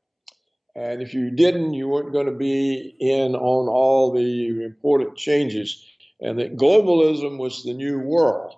And if you didn't, you weren't going to be in on all the important changes. And that globalism was the new world.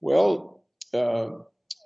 Well, uh,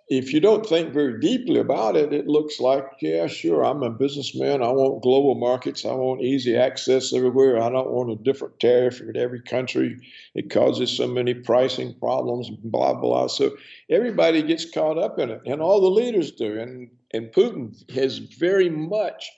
if you don't think very deeply about it, it looks like, yeah, sure, I'm a businessman. I want global markets. I want easy access everywhere. I don't want a different tariff in every country. It causes so many pricing problems, blah, blah. So everybody gets caught up in it, and all the leaders do. And, and Putin has very much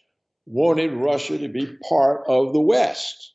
wanted Russia to be part of the West.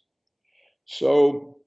So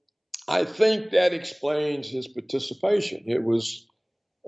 I think that explains his participation. It was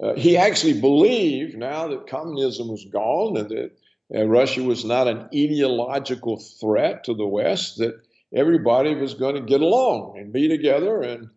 uh, he actually believed now that communism was gone and that uh, Russia was not an ideological threat to the West, that everybody was going to get along and be together and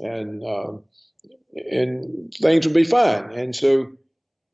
and uh, and things would be fine. And so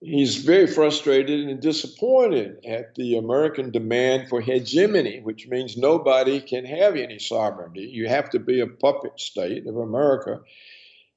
he's very frustrated and disappointed at the American demand for hegemony, which means nobody can have any sovereignty. You have to be a puppet state of America.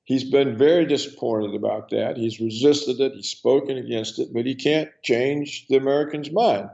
He's been very disappointed about that. He's resisted it, he's spoken against it, but he can't change the Americans' mind.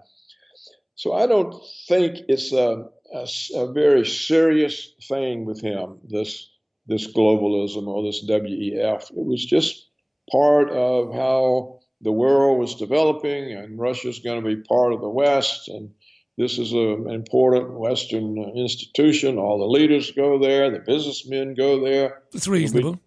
So I don't think it's a, a, a very serious thing with him, this this globalism or this WEF. It was just part of how the world was developing, and Russia's going to be part of the West. And this is a, an important Western institution. All the leaders go there, the businessmen go there. It's reasonable.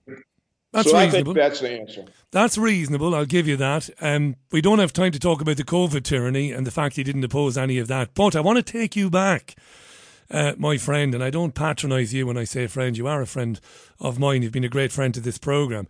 That's so reasonable. I think that's the answer. That's reasonable. I'll give you that. Um, we don't have time to talk about the COVID tyranny and the fact he didn't oppose any of that. But I want to take you back, uh, my friend, and I don't patronise you when I say friend. You are a friend of mine. You've been a great friend to this programme.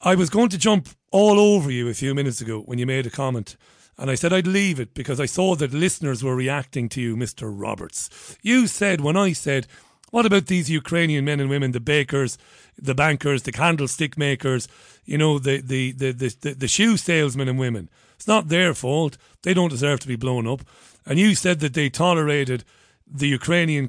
I was going to jump all over you a few minutes ago when you made a comment. And I said I'd leave it because I saw that listeners were reacting to you, Mr. Roberts. You said, when I said, what about these Ukrainian men and women, the bakers, the bankers, the candlestick makers, you know, the, the, the, the, the, shoe salesmen and women? It's not their fault. They don't deserve to be blown up. And you said that they tolerated the Ukrainian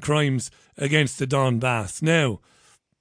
crimes against the Donbass. Now,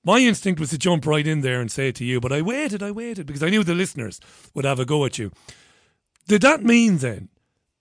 my instinct was to jump right in there and say it to you, but I waited, I waited because I knew the listeners would have a go at you. Did that mean then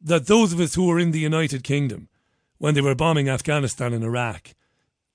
that those of us who were in the United Kingdom when they were bombing Afghanistan and Iraq,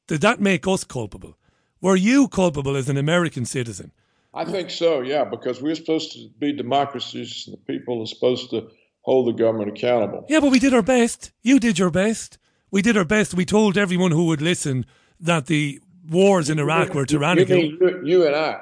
did that make us culpable? Were you culpable as an American citizen? I think so, yeah, because we're supposed to be democracies and the people are supposed to hold the government accountable. Yeah, but we did our best. You did your best. We did our best. We told everyone who would listen that the wars in Iraq were tyrannical. You, you, you and I.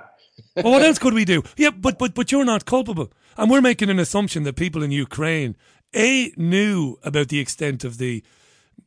well, what else could we do? Yeah, but but but you're not culpable, and we're making an assumption that people in Ukraine a knew about the extent of the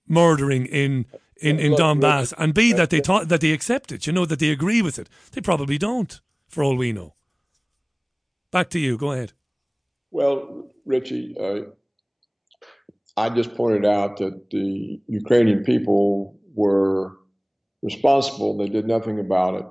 murdering in in, in Donbass, and b that they thought that they accept it. You know that they agree with it. They probably don't, for all we know. Back to you. Go ahead. Well, Richie, uh, I just pointed out that the Ukrainian people were responsible. They did nothing about it.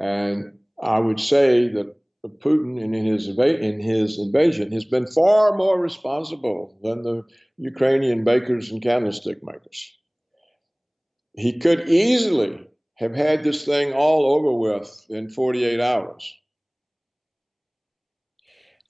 And I would say that Putin, in his in his invasion, has been far more responsible than the Ukrainian bakers and candlestick makers. He could easily have had this thing all over with in 48 hours.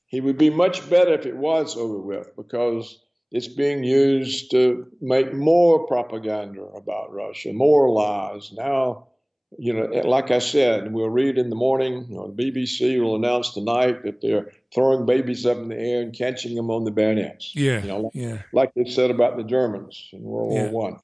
He would be much better if it was over with because it's being used to make more propaganda about Russia, more lies. Now, you know, like I said, we'll read in the morning, you know, the BBC will announce tonight that they're throwing babies up in the air and catching them on the bayonets. Yeah, you know, like, yeah. like they said about the Germans in World Yeah. War One.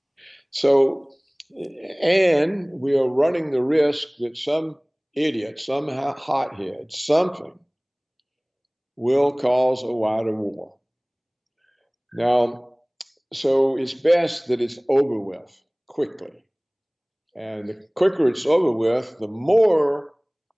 So, and we are running the risk that some idiot, some hothead, something will cause a wider war. Now, so it's best that it's over with quickly. And the quicker it's over with, the more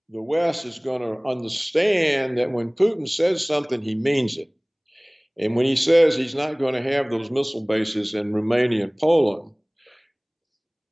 the West is going to understand that when Putin says something, he means it. And when he says he's not going to have those missile bases in Romania and Poland,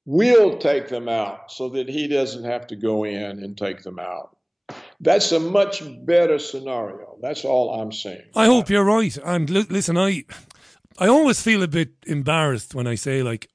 we'll take them out so that he doesn't have to go in and take them out. That's a much better scenario. That's all I'm saying. I hope you're right. And li- listen, I I always feel a bit embarrassed when I say like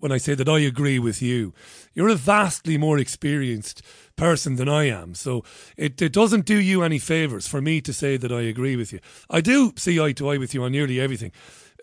when I say that I agree with you. You're a vastly more experienced person than I am, so it, it doesn't do you any favors for me to say that I agree with you. I do see eye to eye with you on nearly everything.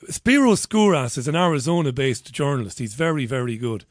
Spiro Skouras is an Arizona-based journalist. He's very, very good,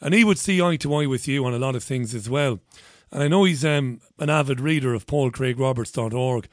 and he would see eye to eye with you on a lot of things as well. And I know he's um, an avid reader of paulcraigroberts.org.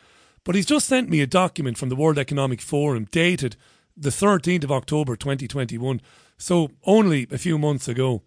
But he's just sent me a document from the World Economic Forum dated the 13th of October 2021, so only a few months ago.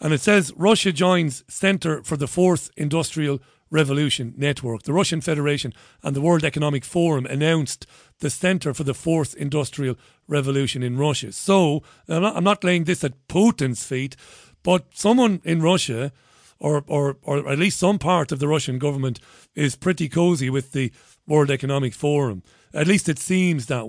And it says Russia joins Center for the Fourth Industrial Revolution Network. The Russian Federation and the World Economic Forum announced the Center for the Fourth Industrial Revolution in Russia. So I'm not, laying this at Putin's feet, but someone in Russia or, or, or at least some part of the Russian government is pretty cozy with the World Economic Forum. At least it seems that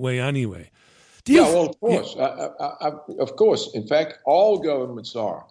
way anyway. Do you yeah, well, of course, I, I, I, of course. In fact, all governments are.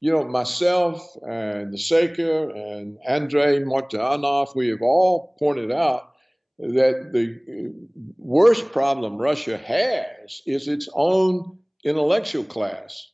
You know, myself and the Saker and Andrei Martyanov, we have all pointed out that the worst problem Russia has is its own intellectual class.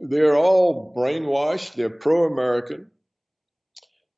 They're all brainwashed. They're pro-American.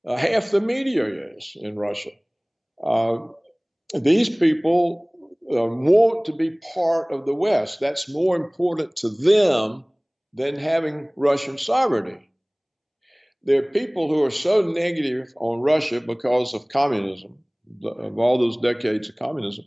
Uh, half the media is in Russia. Uh, these people uh, want to be part of the West. That's more important to them than having Russian sovereignty. There are people who are so negative on Russia because of communism, of all those decades of communism,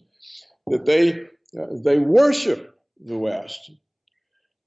that they uh, they worship the West.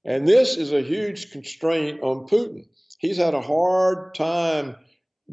And this is a huge constraint on Putin. He's had a hard time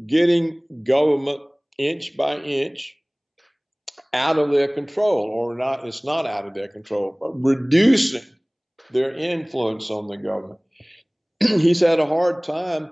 getting government inch by inch out of their control, or not, it's not out of their control, but reducing their influence on the government. He's had a hard time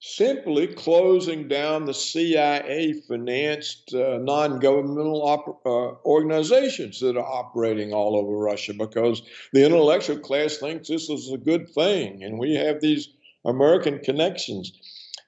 simply closing down the CIA financed uh, non governmental op- uh, organizations that are operating all over Russia because the intellectual class thinks this is a good thing and we have these American connections.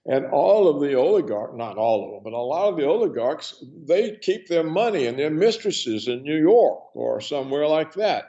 And all of the oligarchs, not all of them, but a lot of the oligarchs, they keep their money and their mistresses in New York or somewhere like that.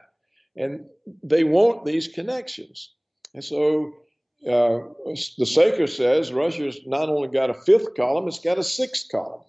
And they want these connections. And so uh, the Saker says Russia's not only got a fifth column, it's got a sixth column.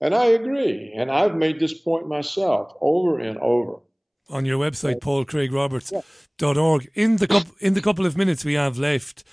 And I agree. And I've made this point myself over and over. On your website, paulcraigroberts.org. In the, in the couple of minutes we have left,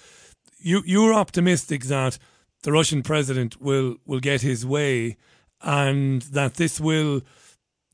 you, you're optimistic that the Russian president will, will get his way and that this will,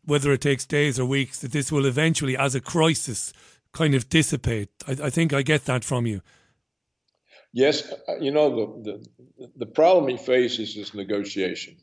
whether it takes days or weeks, that this will eventually, as a crisis, kind of dissipate. I, I think I get that from you. Yes, uh, you know the, the the problem he faces is negotiation.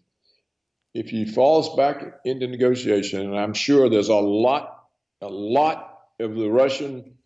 If he falls back into negotiation, and I'm sure there's a lot, a lot of the Russian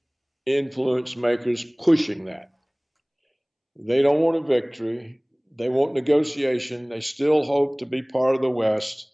influence makers pushing that. They don't want a victory. They want negotiation. They still hope to be part of the West,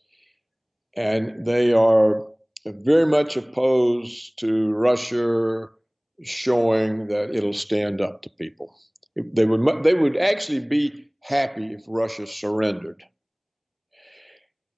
and they are very much opposed to Russia showing that it'll stand up to people. They would they would actually be happy if Russia surrendered.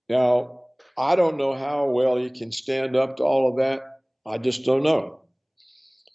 Now, I don't know how well he can stand up to all of that. I just don't know.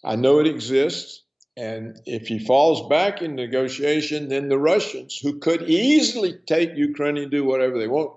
I know it exists. And if he falls back in negotiation, then the Russians, who could easily take Ukraine and do whatever they want,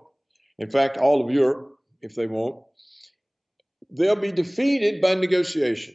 in fact, all of Europe, if they want, they'll be defeated by negotiation.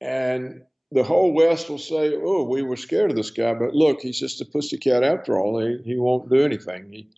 And the whole West will say, "Oh, we were scared of this guy, but look, he's just a pussycat after all. He, he won't do anything. He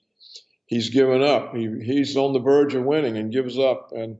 he's given up. He he's on the verge of winning and gives up." And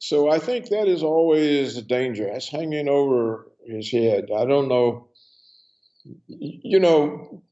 so I think that is always a danger. That's hanging over his head. I don't know. You know,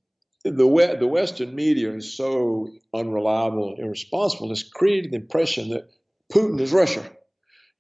the the Western media is so unreliable, and irresponsible. It's created the impression that Putin is Russia,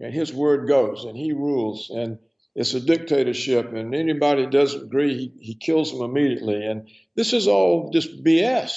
and his word goes, and he rules, and it's a dictatorship, and anybody doesn't agree, he, he kills them immediately. And this is all just BS.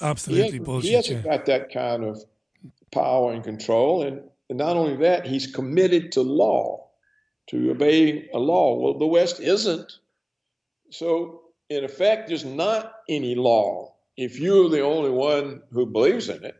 Absolutely he bullshit. He hasn't yeah. got that kind of power and control. And, and not only that, he's committed to law, to obey a law. Well, the West isn't. So, in effect, there's not any law if you're the only one who believes in it.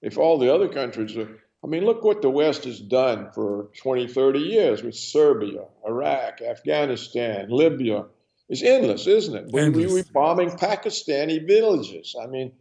If all the other countries are I mean, look what the West has done for 20, 30 years with Serbia, Iraq, Afghanistan, Libya. It's endless, isn't it? We, we were bombing Pakistani villages. I mean,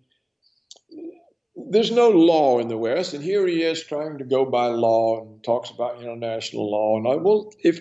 there's no law in the West, and here he is trying to go by law and talks about international law. And I, well, if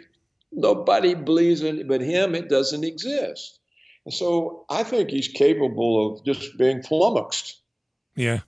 nobody believes in it but him, it doesn't exist. And so I think he's capable of just being flummoxed. Yeah.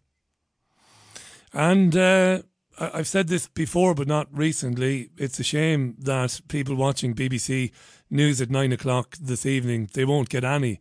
And uh, I've said this before, but not recently. It's a shame that people watching BBC News at nine o'clock this evening they won't get any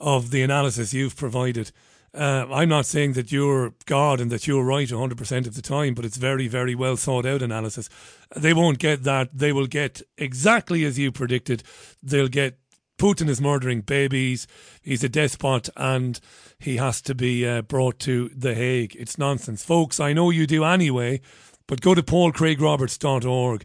of the analysis you've provided. Uh, I'm not saying that you're God and that you're right 100% of the time, but it's very, very well thought out analysis. They won't get that. They will get exactly as you predicted. They'll get Putin is murdering babies. He's a despot and he has to be uh, brought to The Hague. It's nonsense. Folks, I know you do anyway, but go to paulcraigroberts.org.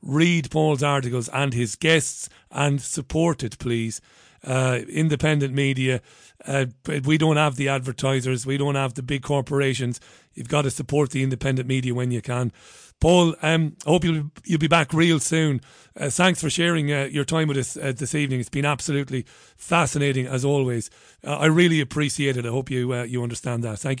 read Paul's articles and his guests and support it, please. Uh, independent media. Uh, we don't have the advertisers. We don't have the big corporations. You've got to support the independent media when you can. Paul, um, I hope you'll you'll be back real soon. Uh, thanks for sharing uh, your time with us uh, this evening. It's been absolutely fascinating as always. Uh, I really appreciate it. I hope you uh, you understand that. Thank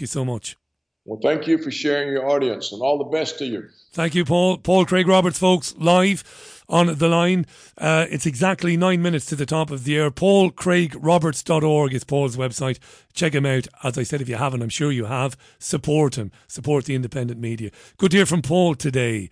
you so much. Well, thank you for sharing your audience and all the best to you. Thank you, Paul. Paul Craig Roberts, folks, live on the line. Uh, it's exactly nine minutes to the top of the air. PaulCraigRoberts.org is Paul's website. Check him out. As I said, if you haven't, I'm sure you have. Support him. Support the independent media. Good to hear from Paul today.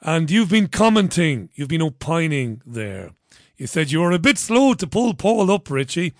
And you've been commenting, you've been opining there. You said you were a bit slow to pull Paul up, Richie.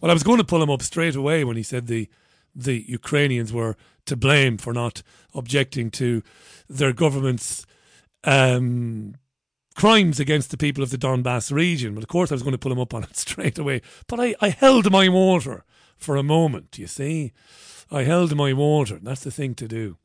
Well, I was going to pull him up straight away when he said the the Ukrainians were to blame for not objecting to their government's um, crimes against the people of the Donbass region. But of course, I was going to pull him up on it straight away. But I, I held my water for a moment, you see. I held my water. That's the thing to do.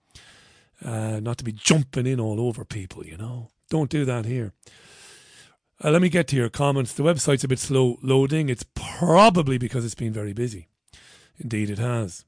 Uh, not to be jumping in all over people, you know. Don't do that here. Uh, let me get to your comments. The website's a bit slow loading. It's probably because it's been very busy. Indeed, it has.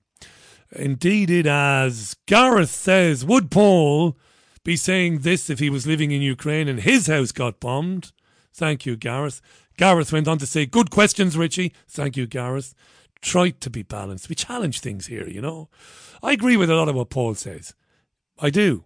Indeed, it has. Gareth says, Would Paul be saying this if he was living in Ukraine and his house got bombed? Thank you, Gareth. Gareth went on to say, Good questions, Richie. Thank you, Gareth. Try to be balanced. We challenge things here, you know. I agree with a lot of what Paul says. I do.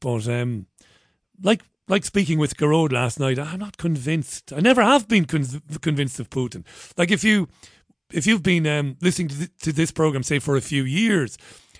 But, um, like like speaking with Gearóid last night, I'm not convinced. I never have been con- convinced of Putin. Like if you if you've been um, listening to, th- to this program, say for a few years,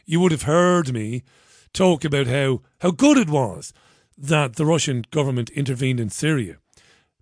you would have heard me talk about how how good it was that the Russian government intervened in Syria.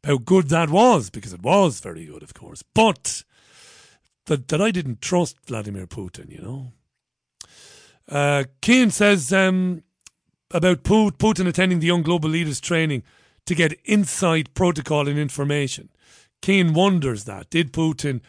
How good that was, because it was very good, of course. But that that I didn't trust Vladimir Putin, you know. Uh, Keane says um, about Putin attending the Young Global Leaders training to get inside protocol and information. Keane wonders that. Did Putin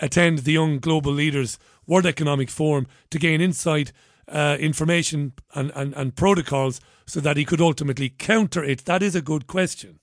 attend the Young Global Leaders World Economic Forum to gain insight, uh, information and, and, and protocols so that he could ultimately counter it? That is a good question.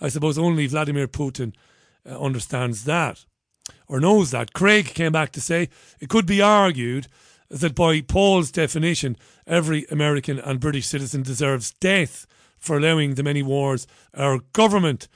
I suppose only Vladimir Putin uh, understands that or knows that. Craig came back to say it could be argued that by Paul's definition, every American and British citizen deserves death for allowing the many wars our government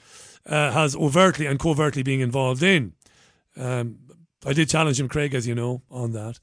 uh, has overtly and covertly being involved in. Um, I did challenge him, Craig, as you know, on that.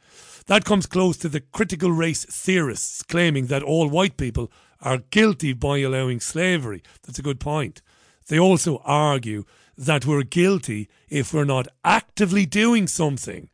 That comes close to the critical race theorists claiming that all white people are guilty by allowing slavery. That's a good point. They also argue that we're guilty if we're not actively doing something.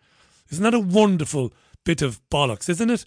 Isn't that a wonderful bit of bollocks, isn't it?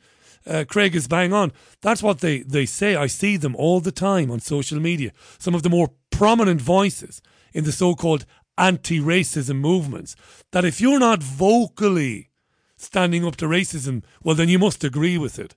Uh, Craig is bang on. That's what they, they say. I see them all the time on social media. Some of the more prominent voices in the so called anti racism movements. That if you're not vocally standing up to racism, well, then you must agree with it.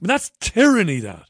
I mean, that's tyranny, that.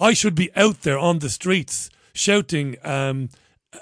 I should be out there on the streets shouting um,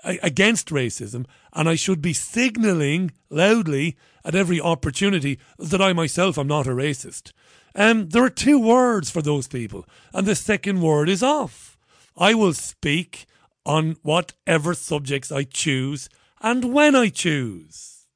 against racism, and I should be signalling loudly at every opportunity that I myself am not a racist. Um, there are two words for those people, and the second word is off. I will speak on whatever subjects I choose and when I choose.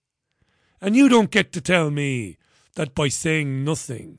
And you don't get to tell me that by saying nothing.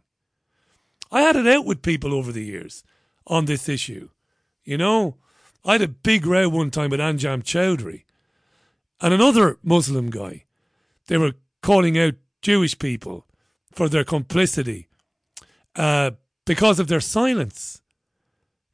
I had it out with people over the years on this issue. You know, I had a big row one time with Anjem Choudary and another Muslim guy. They were calling out Jewish people for their complicity uh, because of their silence.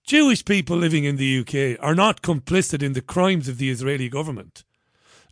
Jewish people living in the UK are not complicit in the crimes of the Israeli government,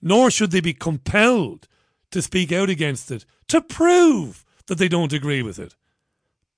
nor should they be compelled to speak out against it to prove that they don't agree with it.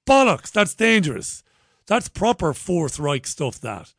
Bollocks, that's dangerous. That's proper Fourth Reich stuff, that.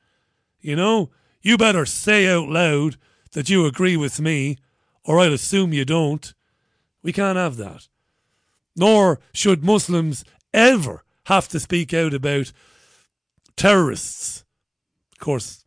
You know, you better say out loud that you agree with me, or I'll assume you don't. We can't have that. Nor should Muslims ever have to speak out about terrorists. Of course,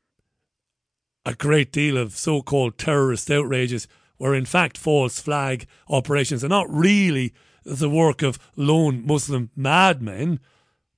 a great deal of so called terrorist outrages were in fact false flag operations and not really the work of lone Muslim madmen.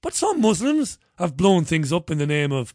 But some Muslims have blown things up in the name of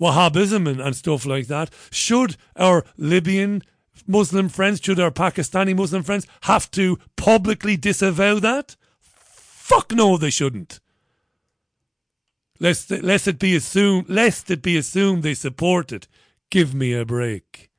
Wahhabism and, and stuff like that. Should our Libyan Muslim friends, should our Pakistani Muslim friends have to publicly disavow that? Fuck no, they shouldn't. Lest, lest it be assumed, lest it be assumed they support it. Give me a break.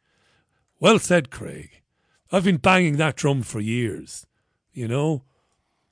Well said, Craig. I've been banging that drum for years. You know,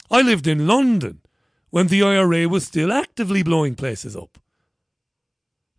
I lived in London when the IRA was still actively blowing places up.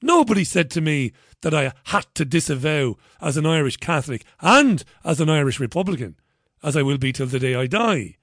Nobody said to me that I had to disavow as an Irish Catholic and as an Irish Republican, as I will be till the day I die.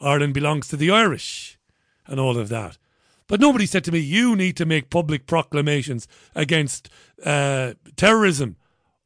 Ireland belongs to the Irish and all of that. But nobody said to me, you need to make public proclamations against uh, terrorism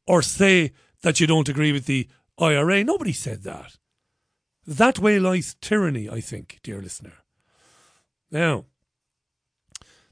or say that you don't agree with the IRA. Nobody said that. That way lies tyranny, I think, dear listener. Now,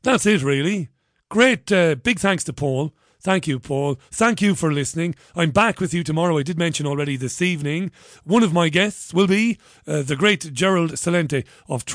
that's it, really. Great, uh, big thanks to Paul. Thank you, Paul. Thank you for listening. I'm back with you tomorrow. I did mention already this evening. One of my guests will be uh, the great Gerald Celente of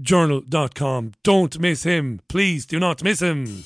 trendsjournal.com. Don't miss him. Please do not miss him.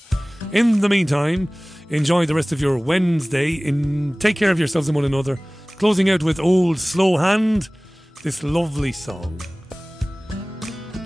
In the meantime, enjoy the rest of your Wednesday. In, take care of yourselves and one another. Closing out with Old Slow Hand, this lovely song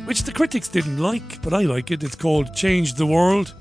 which the critics didn't like, but I like it. It's called Change the World.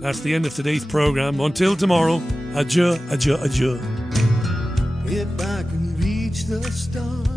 That's the end of today's programme. Until tomorrow, adieu, adieu, adieu. If I can reach the stars.